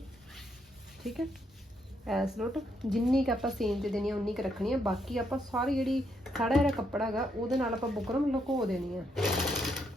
ਠੀਕ ਹੈ? ਐਸ ਲੋਟ ਜਿੰਨੀ ਕ ਆਪਾਂ ਸੀਨ ਤੇ ਦੇਣੀ ਆ, ਉਨੀ ਕ ਰੱਖਣੀ ਆ। ਬਾਕੀ ਆਪਾਂ ਸਾਰੀ ਜਿਹੜੀ ਸਾੜਾ ਜਿਹੜਾ ਕੱਪੜਾ ਹੈਗਾ, ਉਹਦੇ ਨਾਲ ਆਪਾਂ ਬੁਕਰਮ ਲੁਕੋ ਦੇਣੀ ਆ।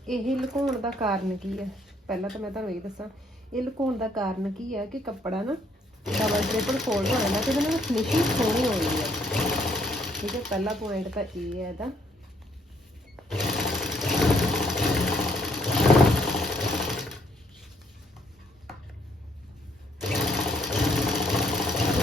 ਇਹ ਲੁਕਾਉਣ ਦਾ ਕਾਰਨ ਕੀ ਹੈ? ਪਹਿਲਾਂ ਤਾਂ ਮੈਂ ਤੁਹਾਨੂੰ ਇਹ ਦੱਸਾਂ, ਇਹ ਲੁਕਾਉਣ ਦਾ ਕਾਰਨ ਕੀ ਹੈ ਕਿ ਕੱਪੜਾ ਨਾ ਡਬਲ ਟ੍ਰਿਪਲ ਫੋਲਡ ਹੋ ਜਾਂਦਾ ਤੇ ਇਹਦੇ ਨਾਲ ਫਿਨਿਸ਼ਿੰਗ ਸੋਹਣੀ ਹੋਣੀ ਹੈ। ਠੀਕ ਹੈ, ਪਹਿਲਾ ਪੁਆਇੰਟ ਤਾਂ ਇਹ ਹੈ ਇਹਦਾ।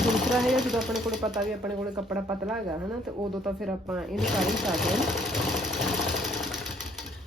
ਦੂਸਰਾ ਹੈ ਜਦੋਂ ਆਪਣੇ ਕੋਲ ਪਤਾ ਵੀ ਆਪਣੇ ਕੋਲ ਕੱਪੜਾ ਪਤਲਾ ਹੈਗਾ ਹਨਾ, ਤੇ ਉਦੋਂ ਤਾਂ ਫਿਰ ਆਪਾਂ ਇਹਨੂੰ ਕਰ ਹੀ ਸਕਦੇ ਹਾਂ।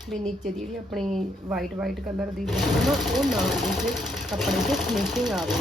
ਵੀ ਨੀਚੇ ਦੀ ਜਿਹੜੀ ਆਪਣੀ ਵਾਈਟ ਵਾਈਟ ਕਲਰ ਦੀ ਬੁਕਰਮ ਆ ਉਹ ਨਾ ਇਹਦੇ ਕੱਪੜੇ ਤੇ ਫਿਨਿਸ਼ਿੰਗ ਆਵੇ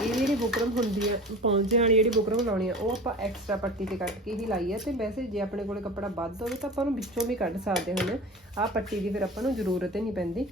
ਇਹ ਜਿਹੜੀ ਬੁਕਰਮ ਹੁੰਦੀ ਹੈ ਪੌਂਜੇ ਵਾਲੀ ਜਿਹੜੀ ਬੁਕਰਮ ਲਾਉਣੀ ਆ, ਉਹ ਆਪਾਂ ਐਕਸਟਰਾ ਪੱਟੀ ਤੇ ਕੱਟ ਕੇ ਹੀ ਲਾਈ ਹੈ ਤੇ ਵੈਸੇ ਜੇ ਆਪਣੇ ਕੋਲੇ ਕੱਪੜਾ ਵੱਧ ਹੋਵੇ ਤਾਂ ਆਪਾਂ ਉਹਨੂੰ ਵਿੱਚੋਂ ਵੀ ਕੱਢ ਸਕਦੇ ਹਾਂ ਆਹ ਪੱਟੀ ਦੀ ਫਿਰ ਆਪਾਂ ਨੂੰ ਜ਼ਰੂਰਤ ਹੀ ਨਹੀਂ ਪੈਂਦੀ।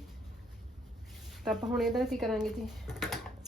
ਤਾਂ ਆਪਾਂ ਹੁਣ ਇਹਦਾ ਕੀ ਕਰਾਂਗੇ ਜੀ?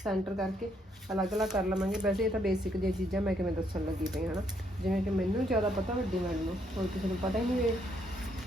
ਸੈਂਟਰ ਕਰਕੇ ਅਲੱਗ-ਅਲੱਗ ਕਰ ਲਵਾਂਗੇ। ਵੈਸੇ ਇਹ ਤਾਂ ਬੇਸਿਕ ਜਿਹੀਆਂ ਚੀਜ਼ਾਂ ਮੈਂ ਕਿਵੇਂ ਦੱਸਣ ਲੱਗੀ ਪਈ ਹਨਾ ਜਿਵੇਂ ਕਿ ਮੈਨੂੰ ਜ਼ਿਆਦਾ ਪਤਾ ਵੱਡੀ ਮੈਡਮ ਨੂੰ, ਹੋਰ ਕਿਸੇ ਨੂੰ ਪਤਾ ਹੀ ਨਹੀਂ ਵੀ।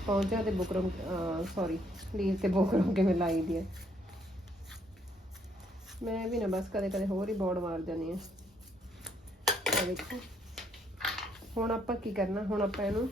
ਪੌਂਚਿਆਂ ਤੇ ਬੁਕਰਮ ਸੌਰੀ ਸਲੀਵ ਤੇ ਬੁਕਰਮ ਕਿਵੇਂ ਲਾਈ ਦੀ ਹੈ ਮੈਂ ਵੀ ਨਾ ਬਸ ਕਦੇ ਕਦੇ ਹੋਰ ਹੀ ਬੋਰਡ ਮਾਰ ਜਾਂਦੀ ਆ ਆ ਦੇਖੋ। ਹੁਣ ਆਪਾਂ ਕੀ ਕਰਨਾ, ਹੁਣ ਆਪਾਂ ਇਹਨੂੰ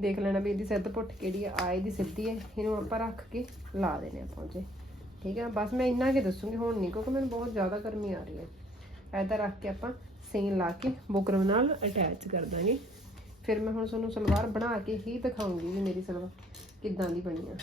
ਦੇਖ ਲੈਣਾ ਵੀ ਇਹਦੀ ਸਿੱਧ ਪੁੱਠ ਕਿਹੜੀ ਆ ਆ ਇਹਦੀ ਸਿੱਧੀ ਹੈ, ਇਹਨੂੰ ਆਪਾਂ ਰੱਖ ਕੇ ਲਾ ਦੇਣੇ ਆ ਪੌਂਚੇ ਠੀਕ ਹੈ ਬਸ ਮੈਂ ਇੰਨਾ ਕਿ ਦੱਸੂਗੀ, ਹੁਣ ਨਹੀਂ, ਕਿਉਂਕਿ ਮੈਨੂੰ ਬਹੁਤ ਜ਼ਿਆਦਾ ਗਰਮੀ ਆ ਰਹੀ ਹੈ। ਐਦਾਂ ਰੱਖ ਕੇ ਆਪਾਂ ਸੀਨ ਲਾ ਕੇ ਬੁਕਰਮ ਨਾਲ ਅਟੈਚ ਕਰ ਦਾਂਗੇ। ਫਿਰ ਮੈਂ ਹੁਣ ਤੁਹਾਨੂੰ ਸਲਵਾਰ ਬਣਾ ਕੇ ਹੀ ਦਿਖਾਉਂਗੀ ਵੀ ਮੇਰੀ ਸਲਵਾਰ ਕਿੱਦਾਂ ਦੀ ਬਣੀ ਆ।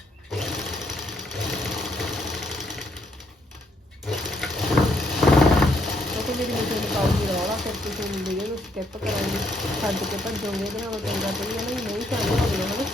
ਕਿਉਂਕਿ ਮੇਰੀ ਮਸ਼ੀਨ ਪਾਉਗੀ ਰੌਲਾ, ਫਿਰ ਤੁਸੀਂ ਵੀਡੀਓ ਨੂੰ ਸਕਿਪ ਕਰਾਂਗੇ, ਛੱਡ ਕੇ ਭੱਜੋਗੇ, ਇਹਦੇ ਨਾਲ ਚੰਗਾ ਤੇ ਨਹੀਂ ਨਹੀਂ ਚਾਹੀਦਾ ਹੋਣਾ ਹਨਾ?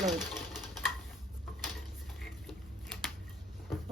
ਲਓ ਜੀ।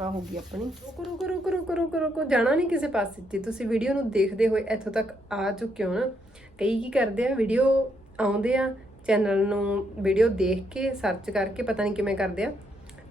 ਆ ਹੋ ਗਈ ਆਪਣੀ। ਰੁਕੋ ਰੁਕੋ ਰੁਕੋ ਰੁਕੋ ਰੁਕੋ ਰੁਕੋ, ਜਾਣਾ ਨਹੀਂ ਕਿਸੇ ਪਾਸੇ। ਜੇ ਤੁਸੀਂ ਵੀਡੀਓ ਨੂੰ ਦੇਖਦੇ ਹੋਏ ਇੱਥੋਂ ਤੱਕ ਆ ਚੁੱਕੇ ਹੋ ਨਾ, ਕਈ ਕੀ ਕਰਦੇ ਆ ਵੀਡੀਓ ਆਉਂਦੇ ਆ ਚੈਨਲ ਨੂੰ ਵੀਡੀਓ ਦੇਖ ਕੇ ਸਰਚ ਕਰਕੇ, ਪਤਾ ਨਹੀਂ ਕਿਵੇਂ ਕਰਦੇ ਆ,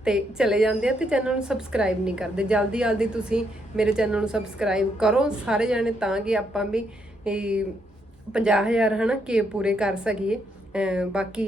ਤੇ ਚਲੇ ਜਾਂਦੇ ਆ ਤੇ ਚੈਨਲ ਨੂੰ ਸਬਸਕ੍ਰਾਈਬ ਨਹੀਂ ਕਰਦੇ। ਜਲਦੀ ਜਲਦੀ ਤੁਸੀਂ ਮੇਰੇ ਚੈਨਲ ਨੂੰ ਸਬਸਕ੍ਰਾਈਬ ਕਰੋ। ਸਾਰੇ ਜਾਣੇ ਤਾਂ ਕਿ ਆਪਾਂ ਵੀ ਇਹ 50000 ਹਨਾ ਕੇ ਪੂਰੇ ਕਰ ਸਕੀਏ। ਬਾਕੀ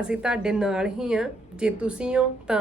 ਅਸੀਂ ਤੁਹਾਡੇ ਨਾਲ ਹੀ ਆ। ਜੇ ਤੁਸੀਂ ਹੋ ਤਾਂ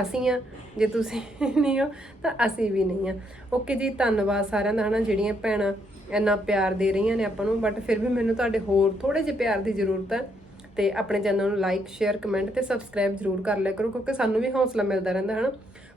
ਅਸੀਂ ਆ, ਜੇ ਤੁਸੀਂ ਨਹੀਂ ਹੋ, ਤਾਂ ਅਸੀਂ ਵੀ ਨਹੀਂ ਆ। ਓਕੇ ਜੀ, ਧੰਨਵਾਦ ਸਾਰਿਆਂ ਦਾ, ਹਨਾ, ਜਿਹੜੀਆਂ ਭੈਣਾਂ ਇੰਨਾ ਪਿਆਰ ਦੇ ਰਹੀਆਂ ਨੇ ਆਪਾਂ ਨੂੰ ਬਟ ਫਿਰ ਵੀ ਮੈਨੂੰ ਤੁਹਾਡੇ ਹੋਰ ਥੋੜੇ ਜਿਹੇ ਪਿਆਰ ਦੀ ਜ਼ਰੂਰਤ ਹੈ ਤੇ ਆਪਣੇ ਚੈਨਲ ਨੂੰ ਲਾਈਕ ਸ਼ੇਅਰ ਕਮੈਂਟ ਤੇ ਸਬਸਕ੍ਰਾਈਬ ਜ਼ਰੂਰ ਕਰ ਲਿਆ ਕਰੋ, ਕਿਉਂਕਿ ਸਾਨੂੰ ਵੀ ਹੌਸਲਾ ਮਿਲਦਾ ਰਹਿੰਦਾ, ਹਨਾ,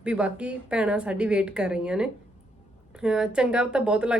ਵੀ ਬਾਕੀ ਭੈਣਾਂ ਸਾਡੀ ਵੇਟ ਕਰ ਰਹੀਆਂ ਨੇ। ਚੰਗਾ ਤਾਂ ਬਹੁਤ ਲੱਗ